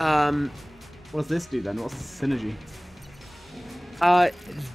Um, What does this do then? What's the synergy? uh,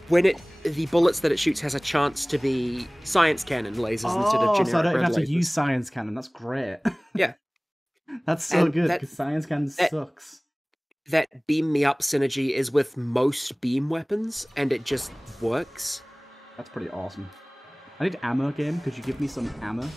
when it the bullets that it shoots has a chance to be science cannon lasers instead of Oh, generic so I don't have to use science cannon. That's great. Yeah. That's so And good because science cannon that- sucks. That beam me up synergy is with most beam weapons, and it just works. That's pretty awesome. I need ammo game. Could you give me some ammo?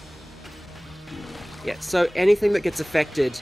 Yeah. So anything that gets affected,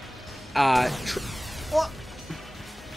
uh, tr- oh,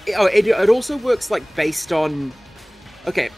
it, it also works like based on. Okay,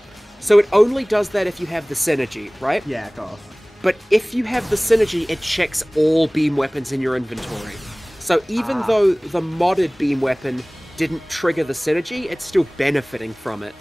so it only does that if you have the synergy, right? Yeah, of course. But if you have the synergy, it checks all beam weapons in your inventory. So even Ah. though the modded beam weapon didn't trigger the synergy, it's still benefiting from it.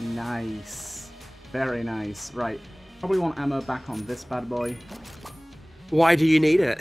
Nice. Very nice. Right. Probably want ammo back on this bad boy. Why do you need it?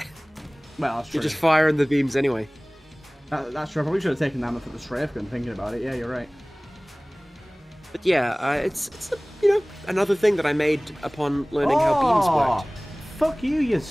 Well, that's true. You're just firing the beams anyway. That, that's true. I probably should have taken the ammo for the strafe gun. Thinking about it, yeah, you're right. But yeah, uh, it's it's a, you know another thing that I made upon learning how beams Oh, worked. Fuck you, you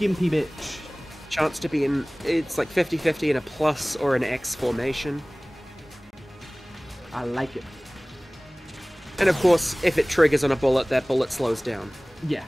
gimpy bitch. Chance to be in it's like 50-50 in a plus or an X formation. I like it. And of course, if it triggers on a bullet, that bullet slows down. Yeah.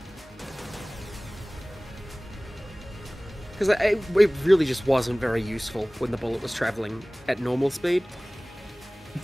Because it it really just wasn't very useful when the bullet was traveling at normal speed.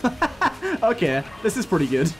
Okay, this is pretty good.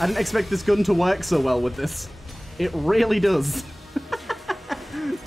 I didn't expect this gun to work so well with this. It really does.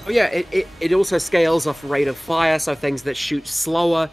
Oh yeah, it, it, it also scales off rate of fire, so things that shoot slower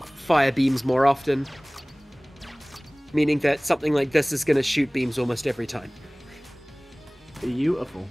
fire beams more often. meaning that something like this is going to shoot beams almost every time. Beautiful.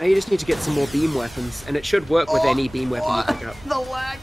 Now you just need to get some more beam weapons, and it should work with Oh, any beam weapon you pick up. The lag.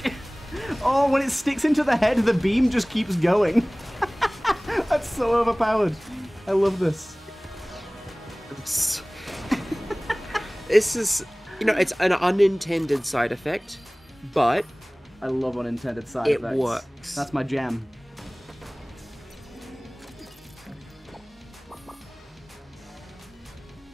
Oh, when it sticks into the head, the beam just keeps going. That's so overpowered. I love this. This is, you know, it's an unintended side effect, but I love unintended side It effects. works. That's my jam.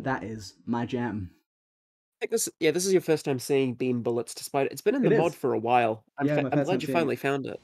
That is my jam. I think this, yeah, this is your first time seeing beam bullets. Despite it's been in the It mod is. for a while. I'm, Yeah, I'm glad you seeing it. finally found it.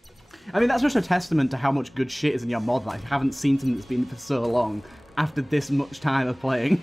I mean, that's just a testament to how much good shit is in your mod that I haven't seen something that's been for so long after this much time of playing.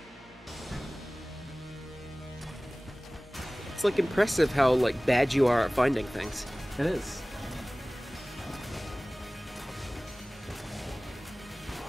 It's like impressive how like bad you are at finding things. It is.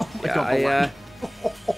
Oh my Yeah, god, I, uh...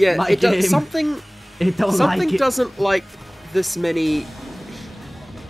yeah, My it does something. it don't something like it. doesn't like this many,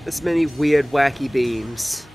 this many weird, wacky beams.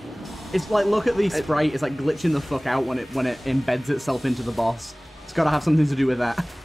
It's like look at the uh, sprite. It's like glitching the fuck out when it when it embeds itself into the boss. It's got to have something to do with that.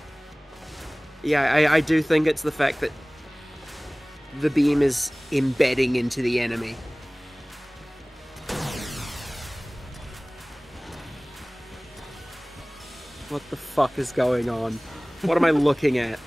Yeah, I, I do think it's the fact that the beam is embedding into the enemy. What the fuck is going on? What am I looking at?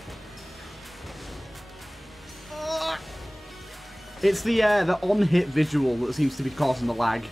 It's the uh, the on-hit visual that seems to be causing the lag.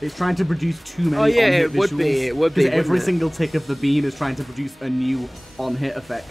It's trying to produce too many Oh, yeah, it would visuals. be, it would be, Every it? single tick of the beam is trying to produce a new on-hit effect,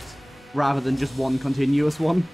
rather than just one continuous one.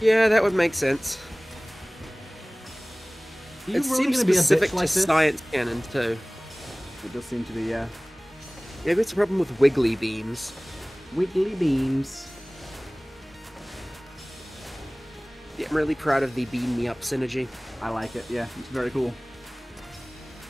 Yeah, that would make sense. Are you It really seems gonna be a bitch specific to this? science cannon too. It does seem to be, yeah. Maybe it's a problem with wiggly beams. Wiggly beams. Yeah, I'm really proud of the beam me up synergy. I like it. Yeah, it's very cool.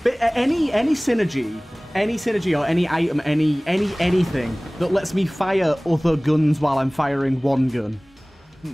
But uh, any any synergy, any synergy or any item, any any anything that lets me fire other guns while I'm firing one gun,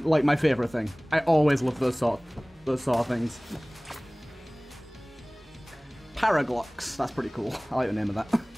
like my favorite thing. I always love those sort those sort of things. Paraglocks. That's pretty cool. I like the name of that.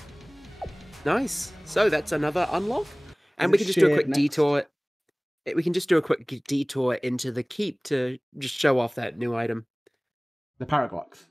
Nice. So that's another unlock, and Is we can just do a quick next? detour. eh, We can just do a quick detour into the keep to just show off that new item. The Paraglocks.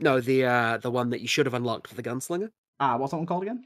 No, the uh the one that you should have unlocked for the gunslinger. Ah, what's that one called again?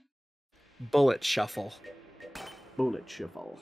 Bullet shuffle. Bullet Shuffle.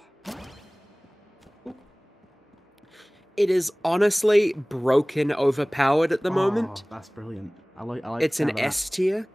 It is honestly broken overpowered at the moment. Oh, that's brilliant. I like. I like. It's an sound of that. S tier.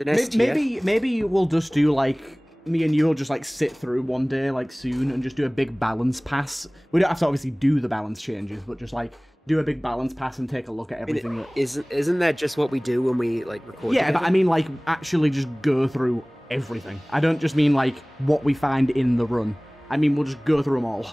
An S Maybe, maybe maybe we'll just do like me and you'll just like sit through one day like soon and just do a big balance pass. We don't have to obviously do the balance changes, but just like do a big balance pass and take a look at I mean, everything. that... isn't isn't that just what we do when we like record? Yeah, but? I mean like actually just go through everything. I don't just mean like what we find in the run. I mean we'll just go through them all.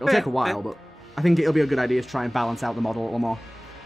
It'll take a while, but I think it'll be a good idea to try and balance out the model a little more.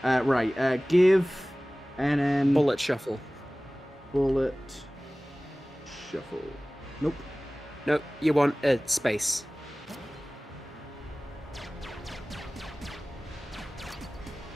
Uh, right, uh, give and then bullet shuffle. Bullet shuffle. Nope. No, you want uh, space.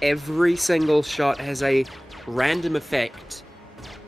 Every single shot has a random effect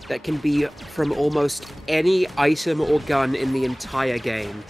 that can be from almost any item or gun in the entire game.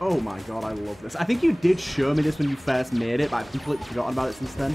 Oh my god, I love this. I think you did show me this when you first made it, but I've completely forgotten about it since then.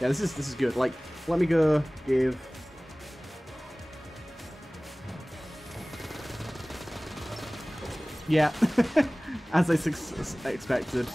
Yeah, this is this is good. Like, let me go give. Yeah, as I expected.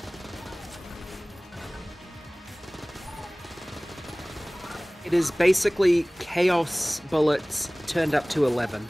It is basically chaos bullets turned up to 11.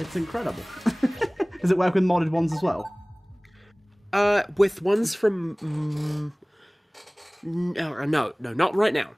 It's incredible. Does it work with modded ones as well? Uh, with ones from. Mm, no, no, no, not right now.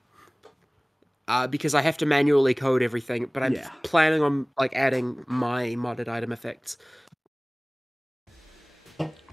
Uh, because I have to manually code everything, but I'm Yeah. planning on like adding my modded item effects.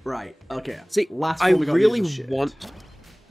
Right. Okay. See, last I one we got to really want.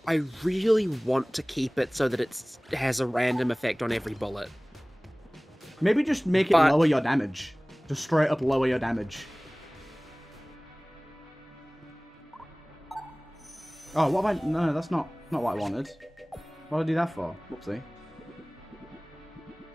I really want to keep it so that it's, it has a random effect on every bullet. Maybe just make it lower your damage. Just straight up lower your damage. Oh, what have I... No, that's not, not what I wanted. What did I do that for? Whoopsie.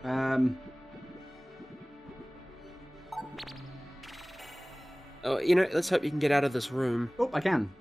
Um... Oh, you know, let's hope you can get out of this room. Oh, I can.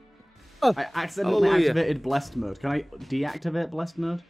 Oh, I accidentally hallelujah. activated blessed mode. Can I deactivate blessed mode?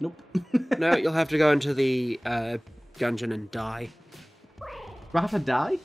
Nope. No, you'll have to go into the uh, dungeon and die. Do I have to die?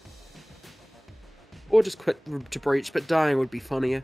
Or just quit to breach, but dying would be funnier.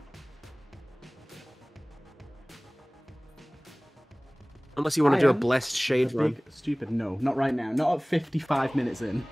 Unless you want I to do a blessed shade run. stupid no, not right now. Not at 55 minutes in.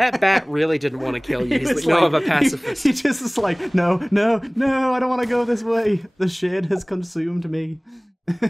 That bat really didn't want to kill you. He's It's like, no like- of a pacifist. He, he just is like, no, no, no, I don't want to go this way. The shade has consumed me. he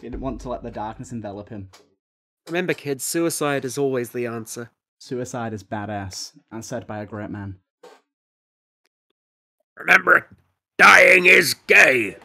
didn't want to let the darkness envelop him. Remember, kids, suicide is always the answer. Suicide is badass, and said by a great man. Remember, dying is gay.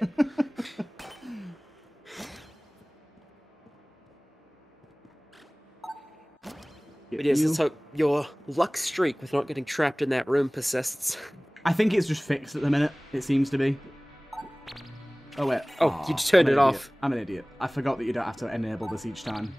But yes, You- let's hope your luck streak with not getting trapped in that room persists. I think it's just fixed at the minute. It seems to be. Oh wait. Oh, Aw, you just turned it off. I'm an idiot. I forgot that you don't have to enable this each time.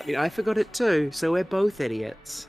I mean, I forgot it too, so we're both idiots.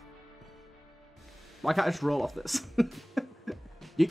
Why can't I just roll off this? you...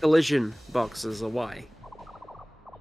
Collision boxes are why.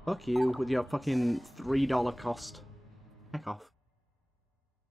Fuck you with your fucking three dollar cost. Heck off.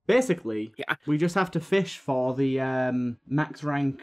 Basically, Yeah. we just have to fish for the um, max rank.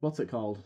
What's it called?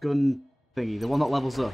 Gun thingy, the one that levels up.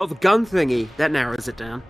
Oh, the gun thingy. That narrows it down.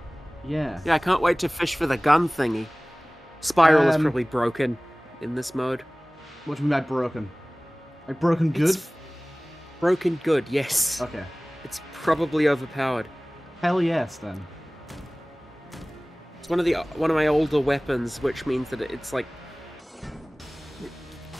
Yeah. Yeah, I can't wait to fish for the gun thingy. Spiral is Um, probably broken in this mode. What do you mean by broken? Like broken good? It's broken good, yes. Okay. It's probably overpowered. Hell yes then. It's one of the one of my older weapons, which means that it's like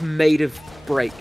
made of break.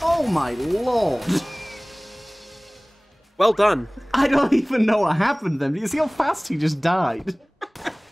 Oh my lord! Well done. I don't even know what happened then. You see how fast he just died?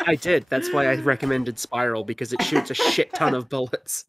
I did. That's why I recommended Spiral because it shoots a shit ton of bullets.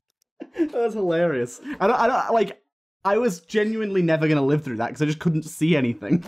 That was hilarious. I don't, I don't, like, I was genuinely never gonna live through that because I just couldn't see anything.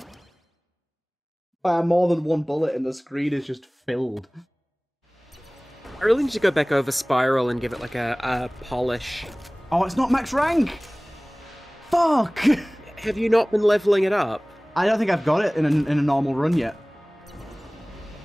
Uh, more than one bullet and the screen is just filled. I really need to go back over Spiral and give it like a, a polish. Oh, it's not max rank! Fuck! Have you not been leveling it up? I don't think I've got it in a, in a normal run yet.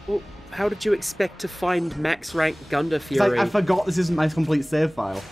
Well, how did you expect to find max rank Gunderfury? like, I forgot this isn't my complete save file.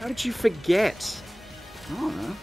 How did you forget? I don't know.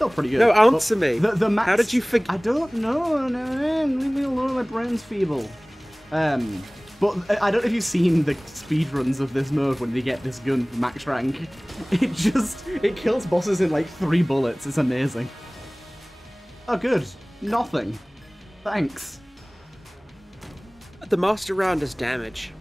Still pretty good. No, answer me. The, the max... How did you forget? I don't know, man. Leave me alone. My brain's feeble. Um, but I I don't know if you've seen the speedruns of this mode when they get this gun max rank. It just it kills bosses in like three bullets. It's amazing. Oh, good. Nothing. Thanks. The master round does damage.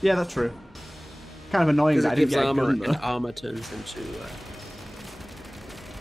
Yeah, that's true. Kind of annoying Because that I it didn't gives get a armor, gun and armor turns into. Uh...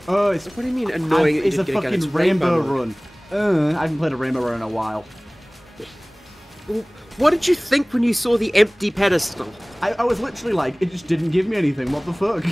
Oh, it's What do you mean annoying? it's a didn't get gun? fucking rainbow, mode. run. Uh, I haven't played a rainbow run in a while. What did you think when you saw the empty pedestal? I, I was literally like, it just didn't give me anything. What the fuck?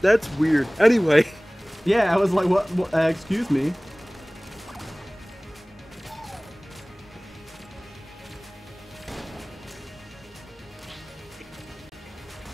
That's weird. Anyway, Yeah, I was like, what? what uh, excuse me.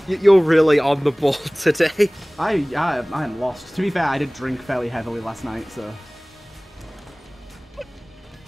You're really on the ball today. I, I, I'm lost. To be fair, I did drink fairly heavily last night, so.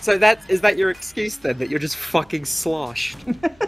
So that is that your excuse then? That you're just fucking sloshed?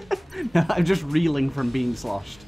I'm just reeling from being sloshed.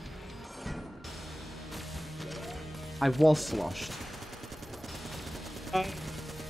I was sloshed.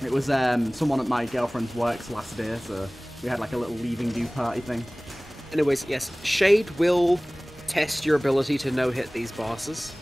It was um someone at my girlfriend's work's last day, so we had like a little leaving do party thing. Anyways, yes, Shade will test your ability to no hit these bosses.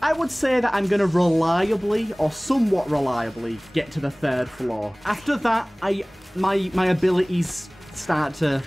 I would say that I'm going to reliably, or somewhat reliably, get to the third floor. After that, I my my abilities start to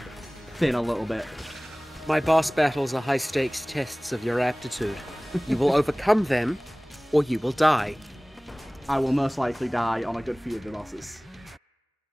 thin a little bit. My boss battles are high stakes tests of your aptitude. You will overcome them, or you will die. I will most likely die on a good few of the bosses.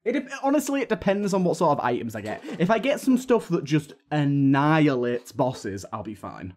It honestly, it depends on what sort of items I get. If I get some stuff that just annihilates bosses, I'll be fine.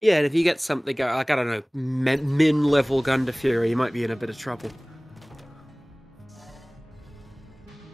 Yeah, and if you get something uh, like I don't know, min, min level Gunderfury, you might be in a bit of trouble.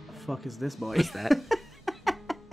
The fuck is this boy? What's that?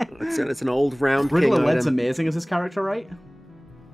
it's, an, it's an old round Riddler king Led's item. amazing as this character, right?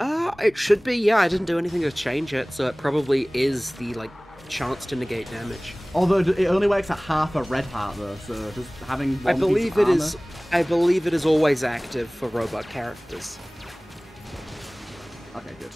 Uh, it should be. Yeah, I didn't do anything to change it, so it probably is the like chance to negate damage. Although it only works at half a red heart though, so just having one I believe it is. armor- I believe it is always active for robot characters. Okay, good.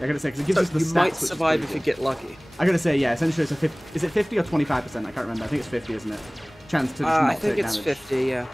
I gotta say, because it gives So us the you stats, might survive if you get lucky. I gotta say, yeah, essentially it's a 50, is it 50 or 25%? I can't remember. I think it's 50, isn't it? Chance to just Uh, not I think it's damage. 50. Yeah.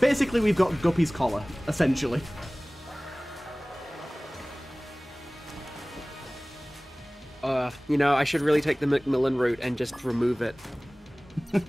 Basically, we've got Guppy's collar, essentially. Uh, you know, I should really take the McMillen route and just remove it.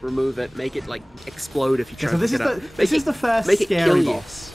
remove it. Make it like explode if you try Okay, so to this pick is it the up. this Make is it- the first make it scary boss.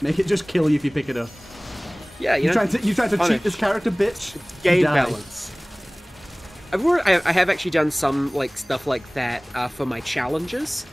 Make it just kill you if you pick it up. Yeah, you You know, trying to you trying to cheat this character, bitch? game balance. I've already, I have actually done some like stuff like that uh, for my challenges.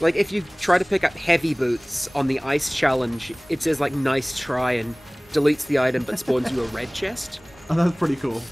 Like if you try to pick up heavy boots on the ice challenge, it says like "nice try" and deletes the item but spawns you a red chest. Oh, that's pretty cool.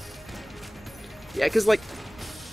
Yeah, because like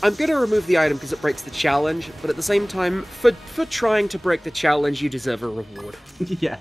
I'm gonna remove the item because it breaks the challenge, but at the same time, for for trying to break the challenge, you deserve a reward. yeah.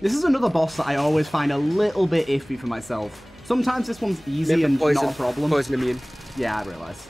This is another boss that I always find a little bit iffy for myself. Sometimes this one's easy Remember and poison, not a problem. Poison immune. Yeah, I realise.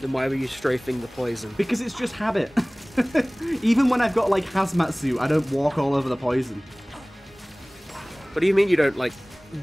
Then why were you strafing the poison? Because it's just habit. Even when I've got like hazmat suit, I don't walk all over the poison. What do you mean you don't like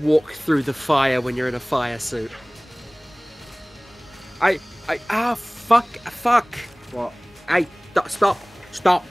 walk through the fire when you're in a fire suit? I I ah fuck fuck. What? I st- stop stop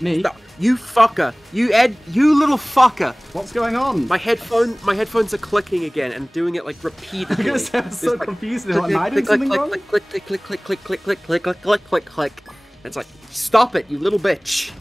Me? stop. You fucker. You Ed. You little fucker. What's going on? My headphone my headphones are clicking again and doing it like repeatedly. I'm gonna I'm so It's like, confused. click, Am I doing click, something click, wrong? click, click, click, click, click, click, click, click, click, click, click, click, click. It's like stop it, you little bitch.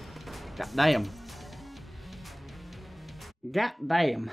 God damn. God damn.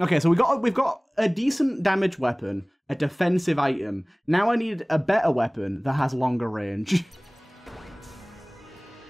Okay, so we got we've got a decent damage weapon, a defensive item. Now I need a better weapon that has longer range.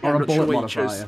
Or I'm a not sure bullet why you chose-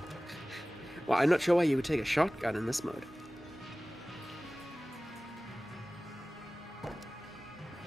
Well, I'm not sure why you would take a shotgun in this mode.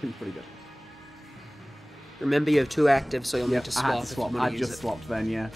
Seems pretty good. Remember, you have two active, so you'll Yep, need to I swap, had to swap. you want I've to use just it. swapped then, yeah.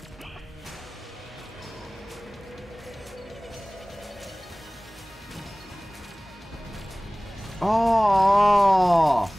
Oh,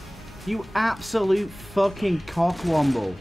you absolute fucking cockwomble.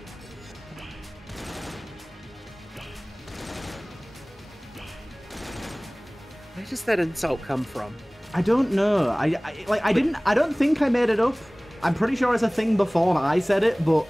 Where does that insult come from? I don't know. I, I like. I didn't. I don't think I made it up. I'm pretty sure it's a thing before I said it, but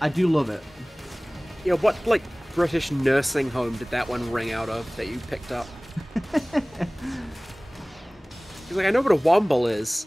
I do love it. Yeah, what like British nursing home did that one ring out of that you picked up? He's like, I know what a womble is.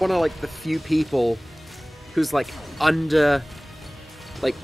One of like the few people who's like under like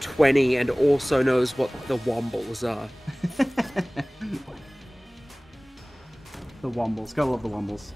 20 and also knows what the wombles are. The Wombles. Gotta love the Wombles.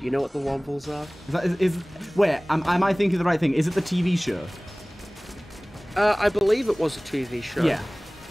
You know what the wombles are? Is that is, is wait? Am, am I thinking the right thing? Is it the TV show? Uh, I believe it was a TV show. Yeah.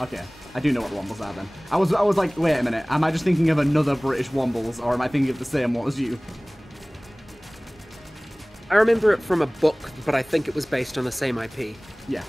Okay. I do know what the Wombles are then. I was I was like, wait a minute. Am I just thinking of another British Wombles, or am I thinking of the same one as you? I remember it from a book, but I think it was based on the same IP. Yeah.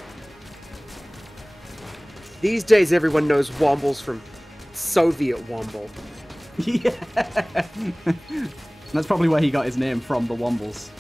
These days, everyone knows Wombles from Soviet Womble. Yeah. That's probably where he got his name from, the Wombles.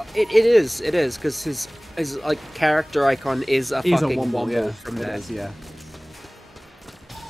Uh, it, it is, it is, because his his like character icon is a He's a fucking Womble, Womble yeah. from that. is, yeah.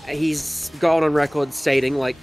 He's gone on record stating like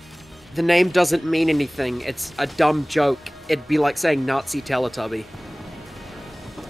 the name doesn't mean anything. It's a dumb joke. It'd be like saying Nazi Teletubby,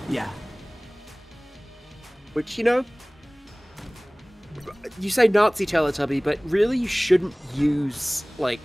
Yeah. Which you know. You say Nazi Teletubby, but really you shouldn't use like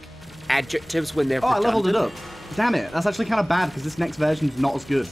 adjectives when they're. Oh, I leveled it up. Damn it. That's actually kind of bad because this next version's not as good.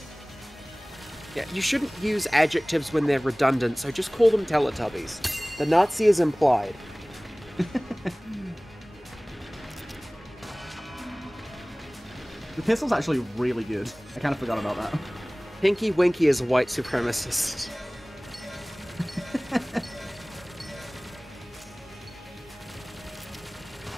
Yeah, you shouldn't use adjectives when they're redundant, so just call them Teletubbies. The Nazi is implied. The pistol's actually really good. I kind of forgot about that. Pinky Winky is a white supremacist.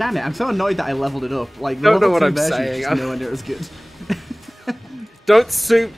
Damn it, I'm so annoyed that I leveled it up. Like, the Don't know what I'm saying. just nowhere near as good. Don't sue.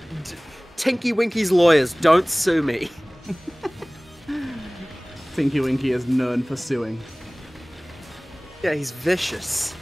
Tinky Winky's lawyers, don't sue me. Tinky Winky is known for suing. Yeah, he's vicious.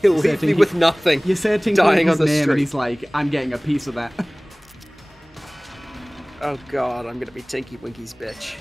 He'll leave me with nothing. You say Tinky Dying Winky's on the name street. and he's like, I'm getting a piece of that. Oh god, I'm gonna be Tinky Winky's bitch.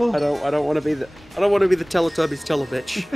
Oh. I don't. I don't want to be the. I don't want to be the Teletubbies telebitch.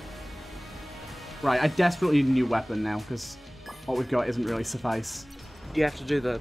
Right, I desperately need a new weapon now, because what we've got isn't really suffice. you have to do the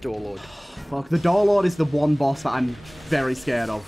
Door Lord. Fuck, the Door Lord is the one boss that I'm very scared of.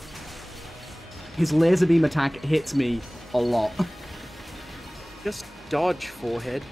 His laser beam attack hits me a lot. Just dodge, forehead.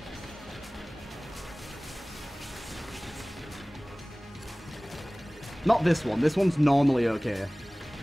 Not this one, this one's normally okay.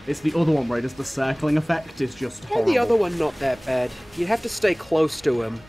It's the other one where it does the circling effect, is just And horrible. the other one not that bad. You have to stay close to him.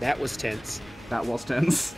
That was tense. That was tense.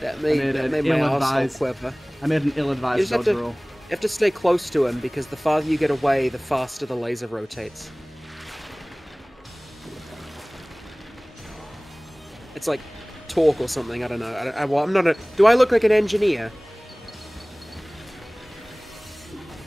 That made, made that made my arsehole quiver. I made an ill-advised dodge roll. you have to stay close to him because the farther you get away, the faster the laser rotates. It's like torque or something. I don't know. I I, well, I'm not a. Do I look like an engineer?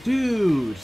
Dude!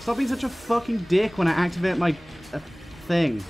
Stop being such a fucking dick when I activate my uh, thing.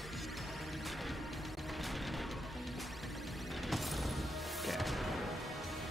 Okay.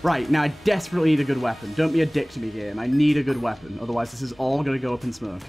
Right, now I desperately need a good weapon. Don't be a dick to me, game. I need a good weapon, otherwise this is all gonna go up in smoke.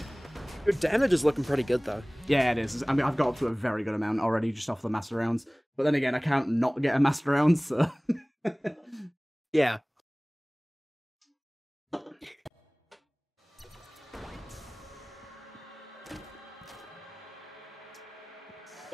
Your damage is looking pretty good though. Yeah, it is. I mean, I've got up to a very good amount already just off the master rounds. But then again, I can't not get a master round, so... Yeah.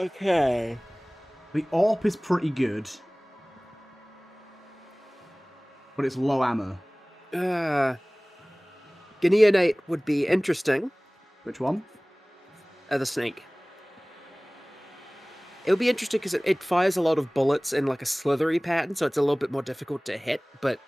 Okay. the AWP is pretty good. But it's low ammo. Uh, Guineanate would be interesting. Which one? Uh, the snake. It would be interesting because it, it fires a lot of bullets in like a slithery pattern, so it's a little bit more difficult to hit. But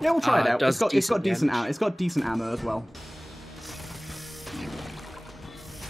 Yeah, we'll try Uh, it out. does It's got, it's got decent decent damage. ammo. It's got decent ammo as well.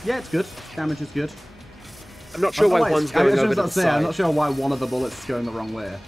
Yeah, it's good. Damage is good. I'm not sure I don't know why one's I going over just to about the say, I'm not sure why one of the bullets is going the wrong way.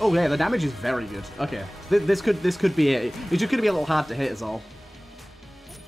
Oh yeah, the damage is very good. Okay, Th- this could this could be it. It's just gonna be a little hard to hit, is all.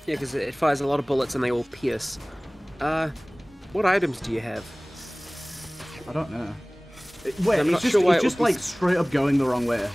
Yeah, because it, fires a lot of bullets and they all pierce. Uh, what items do you have? I don't know. It- wait, it's just sure it's it just like straight up going the wrong way.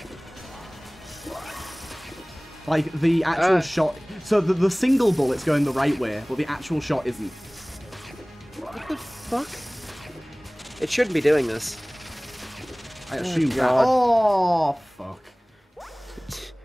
Like the actual Uh. shot. So the the single bullet's going the right way, but the actual shot isn't. What the fuck? It shouldn't be doing this. I assume that. God. Oh fuck.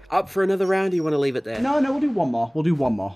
Up for another round? Or you want to leave it there? No, no, we'll do one more. We'll do one more.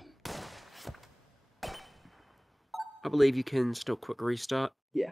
I believe you can still quick restart. Yeah.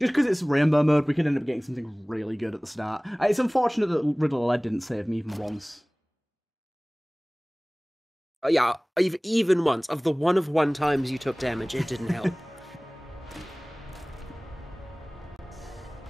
Just because it's rainbow mode, we could end up getting something really good at the start. Uh, It's unfortunate that Riddle Lead didn't save me even once. Uh, yeah, even once of the one of one times you took damage, it didn't help.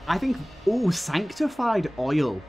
I think. Oh, sanctified oil.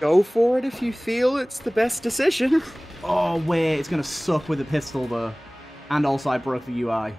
Go for it if you feel it's the best decision. Oh wait, it's gonna suck with a pistol though. And also, I broke the UI.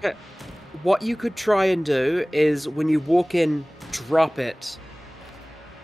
What you could try and do is when you walk in, drop it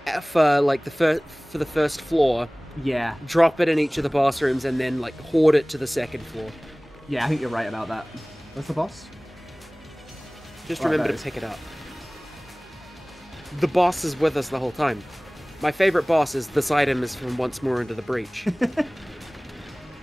uh, for like the first for the first floor. Yeah, Drop it in each of the boss rooms and then like hoard it to the second floor. yeah, I think you're right about that. What's the boss? Just Right, remember to pick it up. The boss is with us the whole time. My favorite boss is this item is from Once More Into the Breach.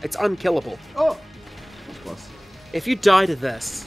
It's unkillable. Oh, close. If you die to this,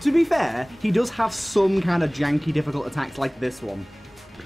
To be fair, he does have some kind of janky, difficult attacks like this one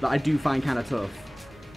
that I do find kind of tough.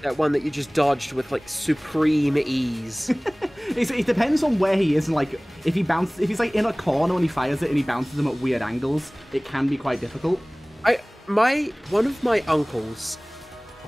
that one that you just dodged with like supreme ease. It's, it depends on where he is and like if he bounces, if he's like in a corner when he fires it and he bounces them at weird angles, it can be quite difficult. I my one of my uncles,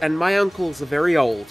and my uncles are very old.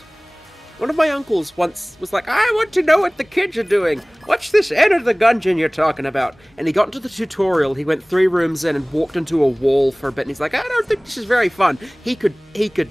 One of my uncles once was like, "I want to know what the kids are doing. What's this Enter the Gungeon you're talking about?" And he got into the tutorial. He went three rooms in and walked into a wall for a bit. And he's like, "I don't think this is very fun." He could he could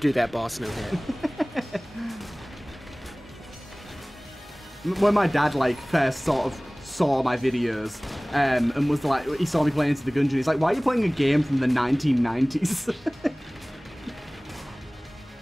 do that boss no hit. when my dad like first sort of saw my videos um, and was like he saw me playing into the gungeon. He's like why are you playing a game from the 1990s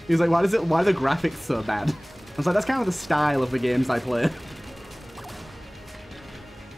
he was like why does it why are the graphics so bad? I was like that's kind of the style of the games i play.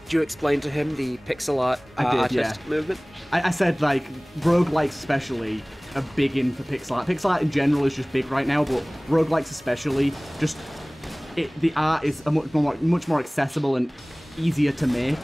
Did you explain to him the pixel art uh, I did, yeah. artistic movement? I, I said like roguelikes especially are big in for pixel art. Pixel art in general is just big right now but roguelikes especially just it, the art is a much more much more accessible and easier to make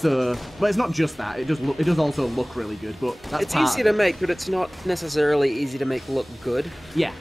so uh, but it's not just that it does look it does also look really good but that's It's easy to make, but it's not necessarily easy to make look good. yeah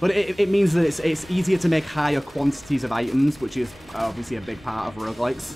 but it, it means that it's, it's easier to make higher quantities of items which is obviously a big part of roguelikes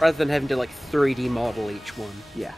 rather than having to like 3D model each one. yeah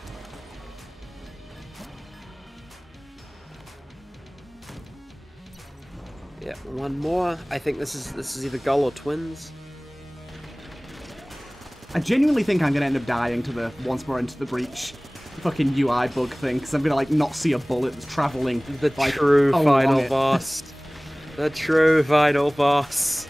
Yeah, one more. I think this is this is either Gull or Twins. I genuinely think I'm gonna end up dying to the once more into the breach fucking UI bug thing because I'm gonna like not see a bullet that's traveling The like, true final boss. the true final boss.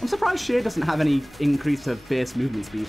I'm surprised Shade doesn't have any increase to base movement speed.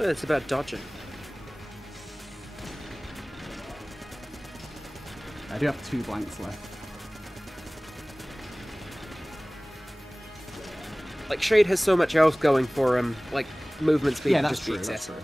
It's about dodging. I do have two blanks left. Like Shade has so much else going for him. Like movement speed yeah, that's just true. be That's true.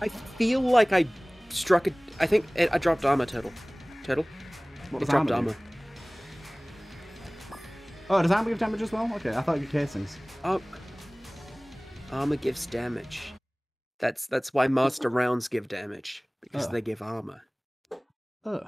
I feel like I struck a. I think it, I dropped armor total. Total. What It dropped armor? do? Oh, does armor give damage as well? Okay, I thought you casings. Oh. Armor gives damage. That's that's why master rounds give damage because Oh. they give armor. Ugh.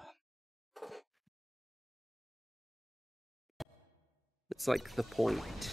It's like the point.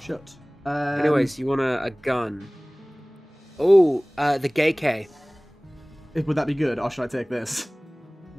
Shut. Um, Anyways, you want a, a gun? Oh, uh, the Gay K. would that be good, or should I take this?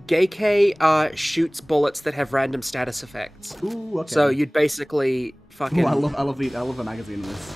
Gay K uh, shoots bullets that have random status effects. Ooh, okay. So you'd basically fucking. Ooh, I love, I love the, I love the magazine in this.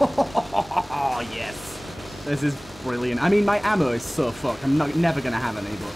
Oh yes, this is brilliant. I mean, my ammo is so fucked. I'm not, never gonna have any, but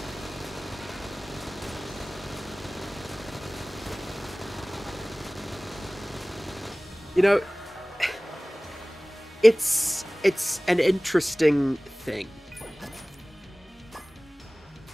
You know, it's it's an interesting thing.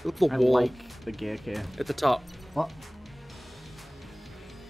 Look at the I wall like the gear here. at the top. What?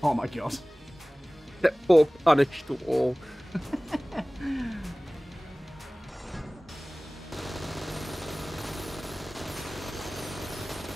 Oh my god. That poor punished wall.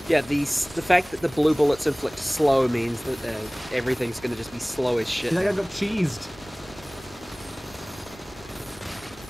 yeah, these the fact that the blue bullets inflict slow means that uh, everything's gonna just be slow as shit. You think I got cheesed?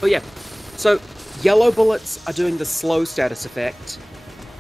Oh yeah. So yellow bullets are doing the slow status effect.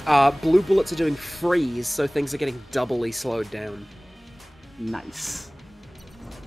Uh, blue bullets are doing freeze, so things are getting doubly slowed down. Nice.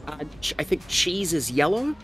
Uh, ch- I think cheese is yellow.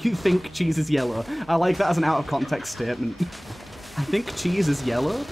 You think cheese is yellow? I like that as an out of context statement. I think cheese is yellow.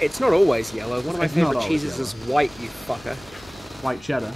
It's not always yellow. One of my It's favorite cheeses yellow. is white, you fucker. White cheddar.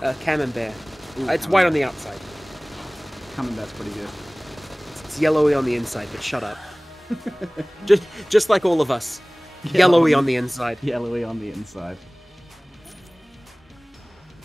Uh, camembert. Ooh, it's white on the outside. Coming Camembert's pretty good. It's yellowy on the inside, but shut up. just, just like all of us. Yellowy on the inside. Yellowy on the inside.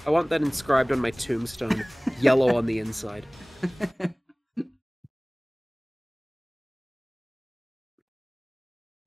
I want that inscribed on my tombstone. Yellow on the inside.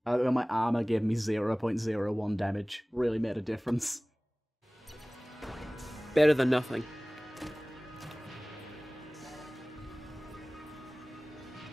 Uh, my armor gave me 0.01 damage. Really made a difference. Better than nothing.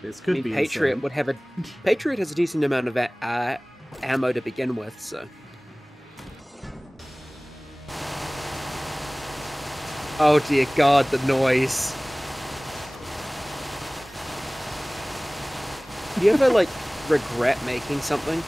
This I could mean, be Patriot insane. would have a Patriot has a decent amount of uh, ammo to begin with, so. Oh dear God, the noise. Do you ever like regret making something?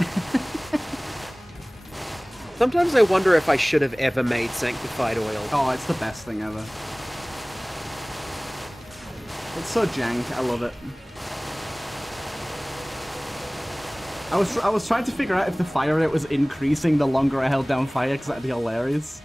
Sometimes I wonder if I should have ever made sanctified oil. Oh, it's the best thing ever. It's so jank. I love it. I was I was trying to figure out if the fire rate was increasing the longer I held down fire, because that'd be hilarious.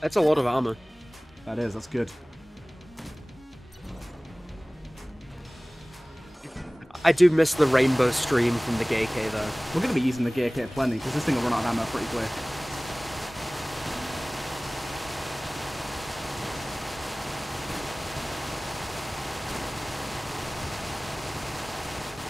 That's a lot of armor. That is. That's good. I do miss the rainbow stream from the Gayk though. We're gonna be using the gear kit plenty because this thing will run out of ammo pretty quick.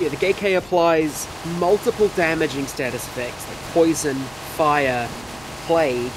Yeah, the Gayk applies multiple damaging status effects like poison, fire, plague.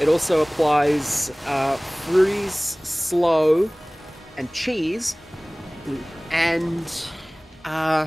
It also applies uh, freeze, slow, and cheese, and uh,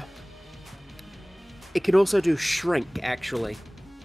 it can also do shrink actually,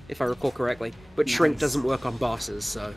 if I recall correctly. But shrink doesn't work on bosses, so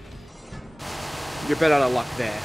you're better out of luck there.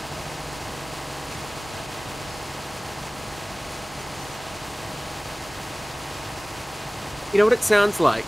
You know what it sounds like?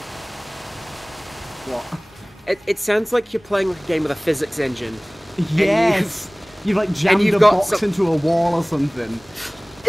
What? It, it sounds like you're playing like a game with a physics engine. Yes. You've like jammed a box some- into a wall or something.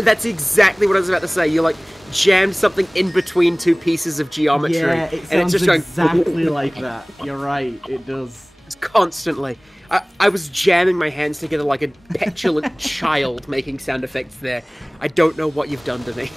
That's exactly what I was about to say. You're like jammed something in between two pieces of geometry, Yeah, it and it's just going exactly like that. You're right. It does. It's constantly. I, I was jamming my hands together like a petulant child making sound effects there. I don't know what you've done to me.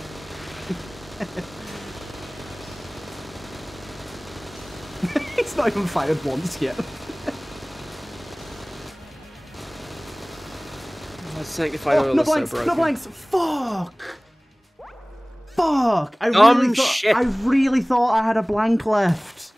It's not even fired once yet. Sanctified Oh, oil no is so blanks, broken. no blanks. Fuck. Fuck. I Um, really thought shit. I really thought I had a blank left.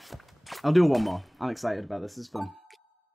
I'll do one more. I'm excited about this. It's fun.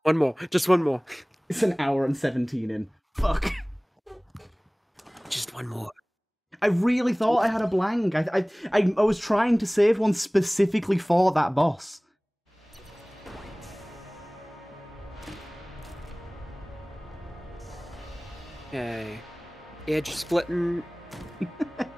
One more, just one more, It's an hour and 17 in. Fuck. just one more. I really thought I had a blank. I, I, I, I was trying to save one specifically for that boss. Okay, edge splitting.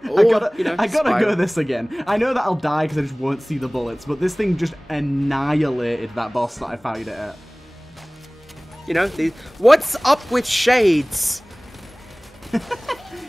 I gotta, you know, I gotta go this again. I know that I'll die because I just won't see the bullets, but this thing just annihilated that boss that I fired it at. You know, the, what's up with shades?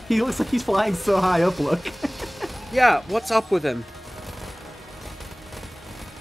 He looks like he's flying so high up. Look, Yeah, what's up with him?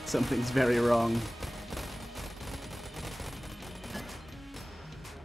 something's very wrong.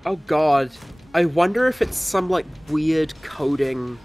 Oh god. I wonder if it's some like weird coding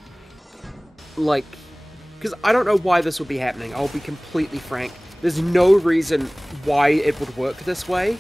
like cuz I don't know why this would be happening. I'll be completely frank. There's no reason why it would work this way,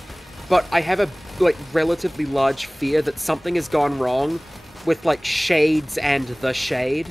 but I have a like relatively large fear that something has gone wrong with like shades and the shade.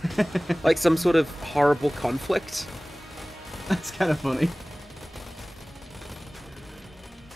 like some sort of horrible conflict. That's kind of funny.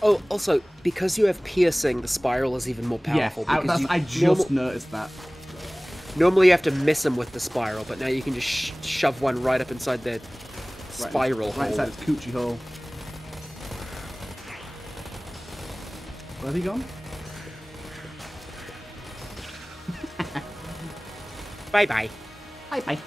Oh, also, because you have piercing, the spiral is even more powerful. yeah, I, because you I just noticed that. Normally you have to miss them with the spiral, but now you can just sh- shove one right up inside their spiral right hole. inside his coochie hole. Where's he gone? Bye bye. Bye bye.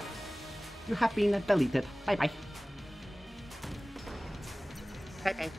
You have been deleted. Bye-bye. Bye bye.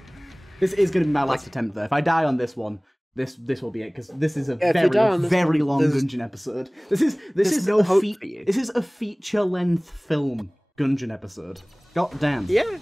This is going to be my last attempt, though. If I die on this one, this this will be it because this is a Yeah, very very long there's- Gungeon episode. This is this there's is no a fe-. This is a feature length film Gungeon episode. God damn. Yeah.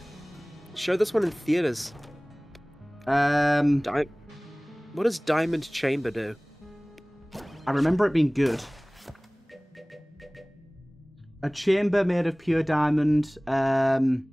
Show this one in theaters. Um, Di- what does Diamond Chamber do? I remember it being good. A chamber made of pure diamond. Um,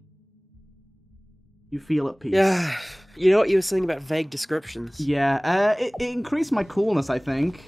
you feel at peace. Yeah. You know what you were saying about vague descriptions? Yeah, uh, it, it increased my coolness, I think.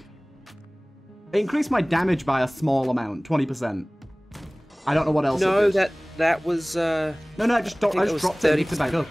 It increased my damage by a small amount, 20%. I don't know what else No, that that was uh No, no, I just, I that just dropped it and picked it 30%. back up.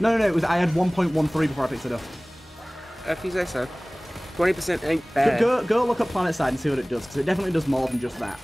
No, no, no, it was, I had 1.13 before I picked it up. if you say so. Twenty percent ain't bad. Go, go look up Planetside and see what it does, because it definitely does more than just that.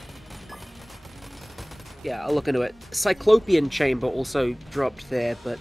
Yeah, I'll look into it. Cyclopean chamber also dropped there, but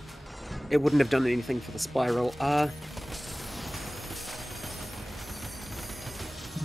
it wouldn't have done anything for the spiral. Uh,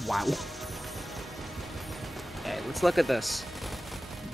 Wow. okay, let's look at this.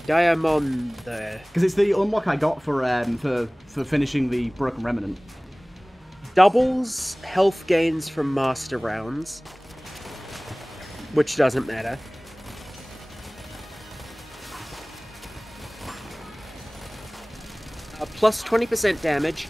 Diamond. Because it's the unlock I got for um for for finishing the Broken Remnant. doubles health gains from master rounds, which doesn't matter. Uh, plus 20% damage,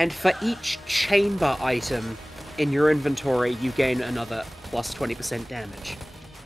and for each chamber item in your inventory, you gain another plus 20% damage.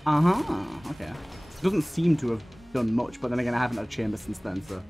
Uh huh. Okay. It Doesn't seem to have done much, but then again, I haven't had a chamber since then, so.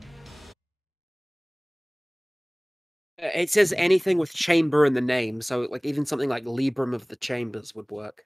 Uh, It says anything with chamber in the name, so like even something like Libram of the Chambers would work.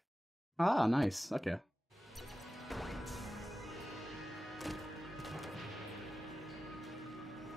Ah, nice. Okay.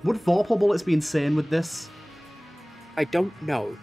Would Vorpal bullets be insane with this? I don't know.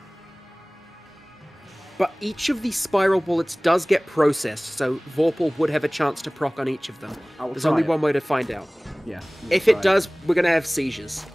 But each of these spiral bullets does get processed, so Vorpal would have a chance to proc on each of them. There's only it. one way to find out. Yeah. If it does, we're gonna have seizures.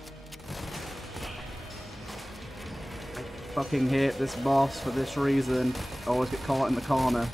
I Fucking hate this boss for this reason. Always get caught in the corner.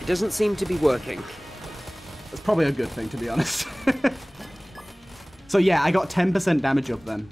It doesn't seem to be working. That's probably a good thing, to be honest. so yeah, I got 10% damage up then.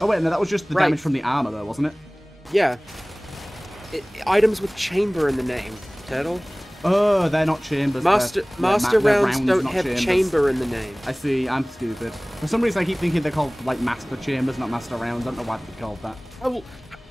Oh wait, no, that was just the Right. damage from the armor though, wasn't it? Yeah. It, items with chamber in the name. Turtle? Oh, they're not chambers. Master they're- master they're rounds, don't not have chambers. chamber in the name. I see, I'm stupid. For some reason I keep thinking they're called like master chambers, not master rounds. I don't know why they're called that. How,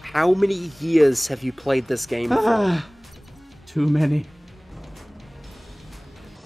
how many years have you played this game for? Too many.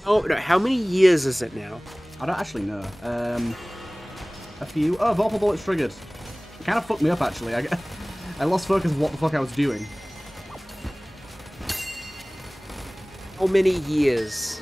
oh, no, how many years is it now? I don't actually know. Um, a few. Oh, Vorpal Bullet's triggered. Kind of fucked me up actually. I, I lost focus of what the fuck I was doing. How many years?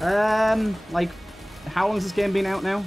Um, like, how long has this game been out now?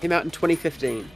Came out in 2015.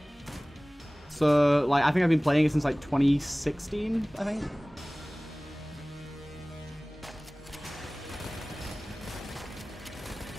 So, like, I think I've been playing it since like 2016. I think.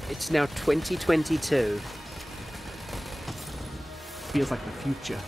It's now 2022. Feels like the future.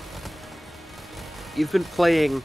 You've been playing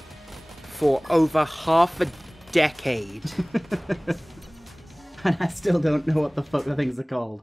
for over half a decade. and I still don't know what the fuck the things are called.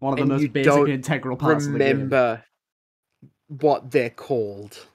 One of the And most you basic integral parts of the game. Remember what they're called.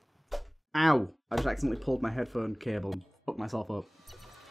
Ow! I just accidentally pulled my headphone cable and fucked myself up.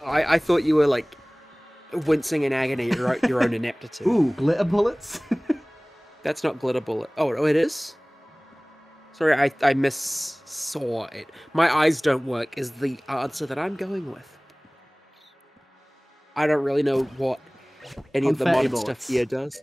I, I thought you were like wincing in agony at your, your own ineptitude. Ooh, glitter bullets? That's not glitter bullet. Oh, oh, it is. Sorry, I I missaw it. My eyes don't work. Is the answer that I'm going with. I don't really know what any of the modern stuff here does.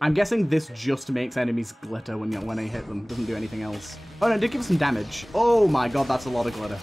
I'm guessing this just makes enemies glitter when you, when I hit them. Doesn't do anything else. Oh no, it did give some damage. Oh my god, that's a lot of glitter.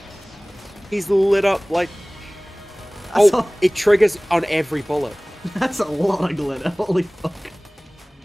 He's lit up like. That's, Oh, it triggers on every bullet. that's a lot of glitter. Holy fuck.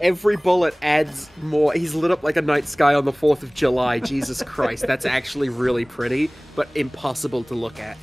Every bullet adds more. He's lit up like a night sky on the 4th of July. Jesus Christ, that's actually really pretty, but impossible to look at.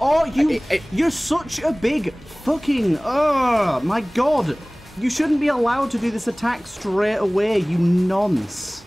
Oh, you, I- I- you're such a big fucking, oh my god. You shouldn't be allowed to do this attack straight away, you nonce.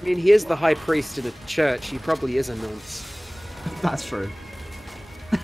I mean, here's the high priest in a church. He probably is a nonce. That's true.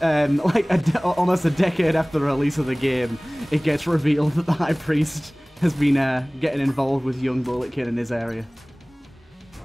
um, like a almost a decade after the release of the game, it gets revealed that the High Priest has been uh, getting involved with young Bulletkin in his area.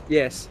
Yes.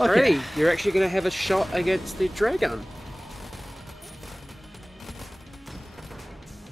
Okay. Alrighty, you're actually going to have a shot against the dragon.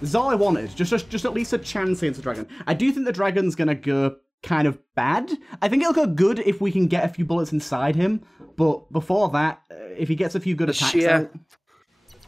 This is all I wanted. Just, just, just at least a chance against the dragon. I do think the dragon's gonna go kind of bad. I think it'll go good if we can get a few bullets inside him. But before that, uh, if he gets a few good The attacks sheer- out,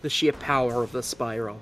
The sheer power of the spiral.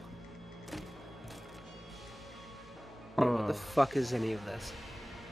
Oh. What the fuck is any of this?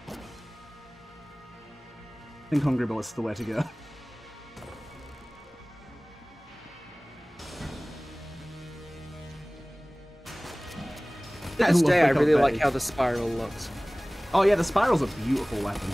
I think Hungry Bullet's is the way to go. To I this day, I really like how the spiral looks. Oh yeah, the spiral's a beautiful weapon.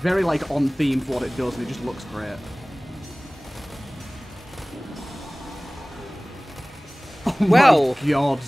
Very like on theme for what it does, and it just looks great. Oh my Well. god.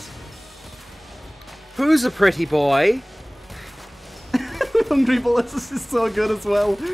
Who's a pretty boy? Hungry Bullets is so good as well.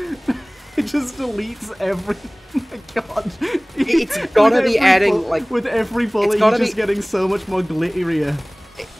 It just deletes every. Oh my god. It's gotta be adding, like- With every bullet, he's gotta just be- getting so much more glitterier.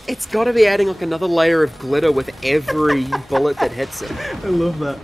It's got to be adding like another layer of glitter with every bullet that hits him. I love that.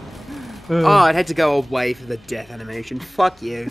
Oh, I'd had to go away for the death animation. Fuck you.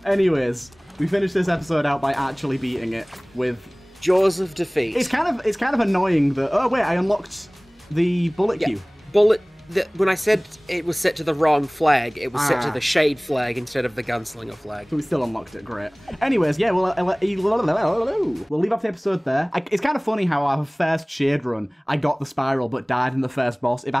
Anyways, we finished this episode out by actually beating it with Jaws of Defeat. It's kind of it's kind of annoying that oh wait I unlocked the bullet yeah, queue. bullet. The, when I said it was set to the wrong flag, it was set Ah. to the shade flag instead of the gunslinger flag. So we still unlocked it. Great. Anyways, yeah, we'll uh, uh, uh, uh, we'll leave off the episode there. I, it's kind of funny how our first shade run, I got the spiral but died in the first boss. If I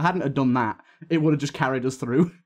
hadn't have done that, it would have just carried us through.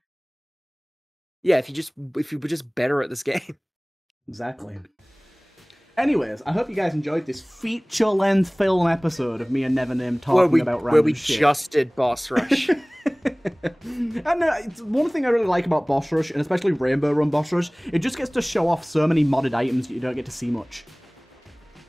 Yeah, if you just if you were just better at this game. Exactly. Anyways, I hope you guys enjoyed this feature-length film episode of me and Nevernamed talking we about random where we shit. just did boss rush. and uh, it's one thing I really like about Boss Rush, and especially Rainbow Run Boss Rush, it just gets to show off so many modded items that you don't get to see much.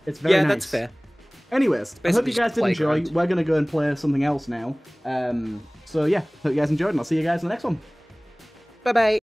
It's very yeah, nice. that's fair. Anyways, I hope you guys did enjoy. We're gonna go and play something else now. Um, so yeah, hope you guys enjoyed, and I'll see you guys in the next one. Bye bye.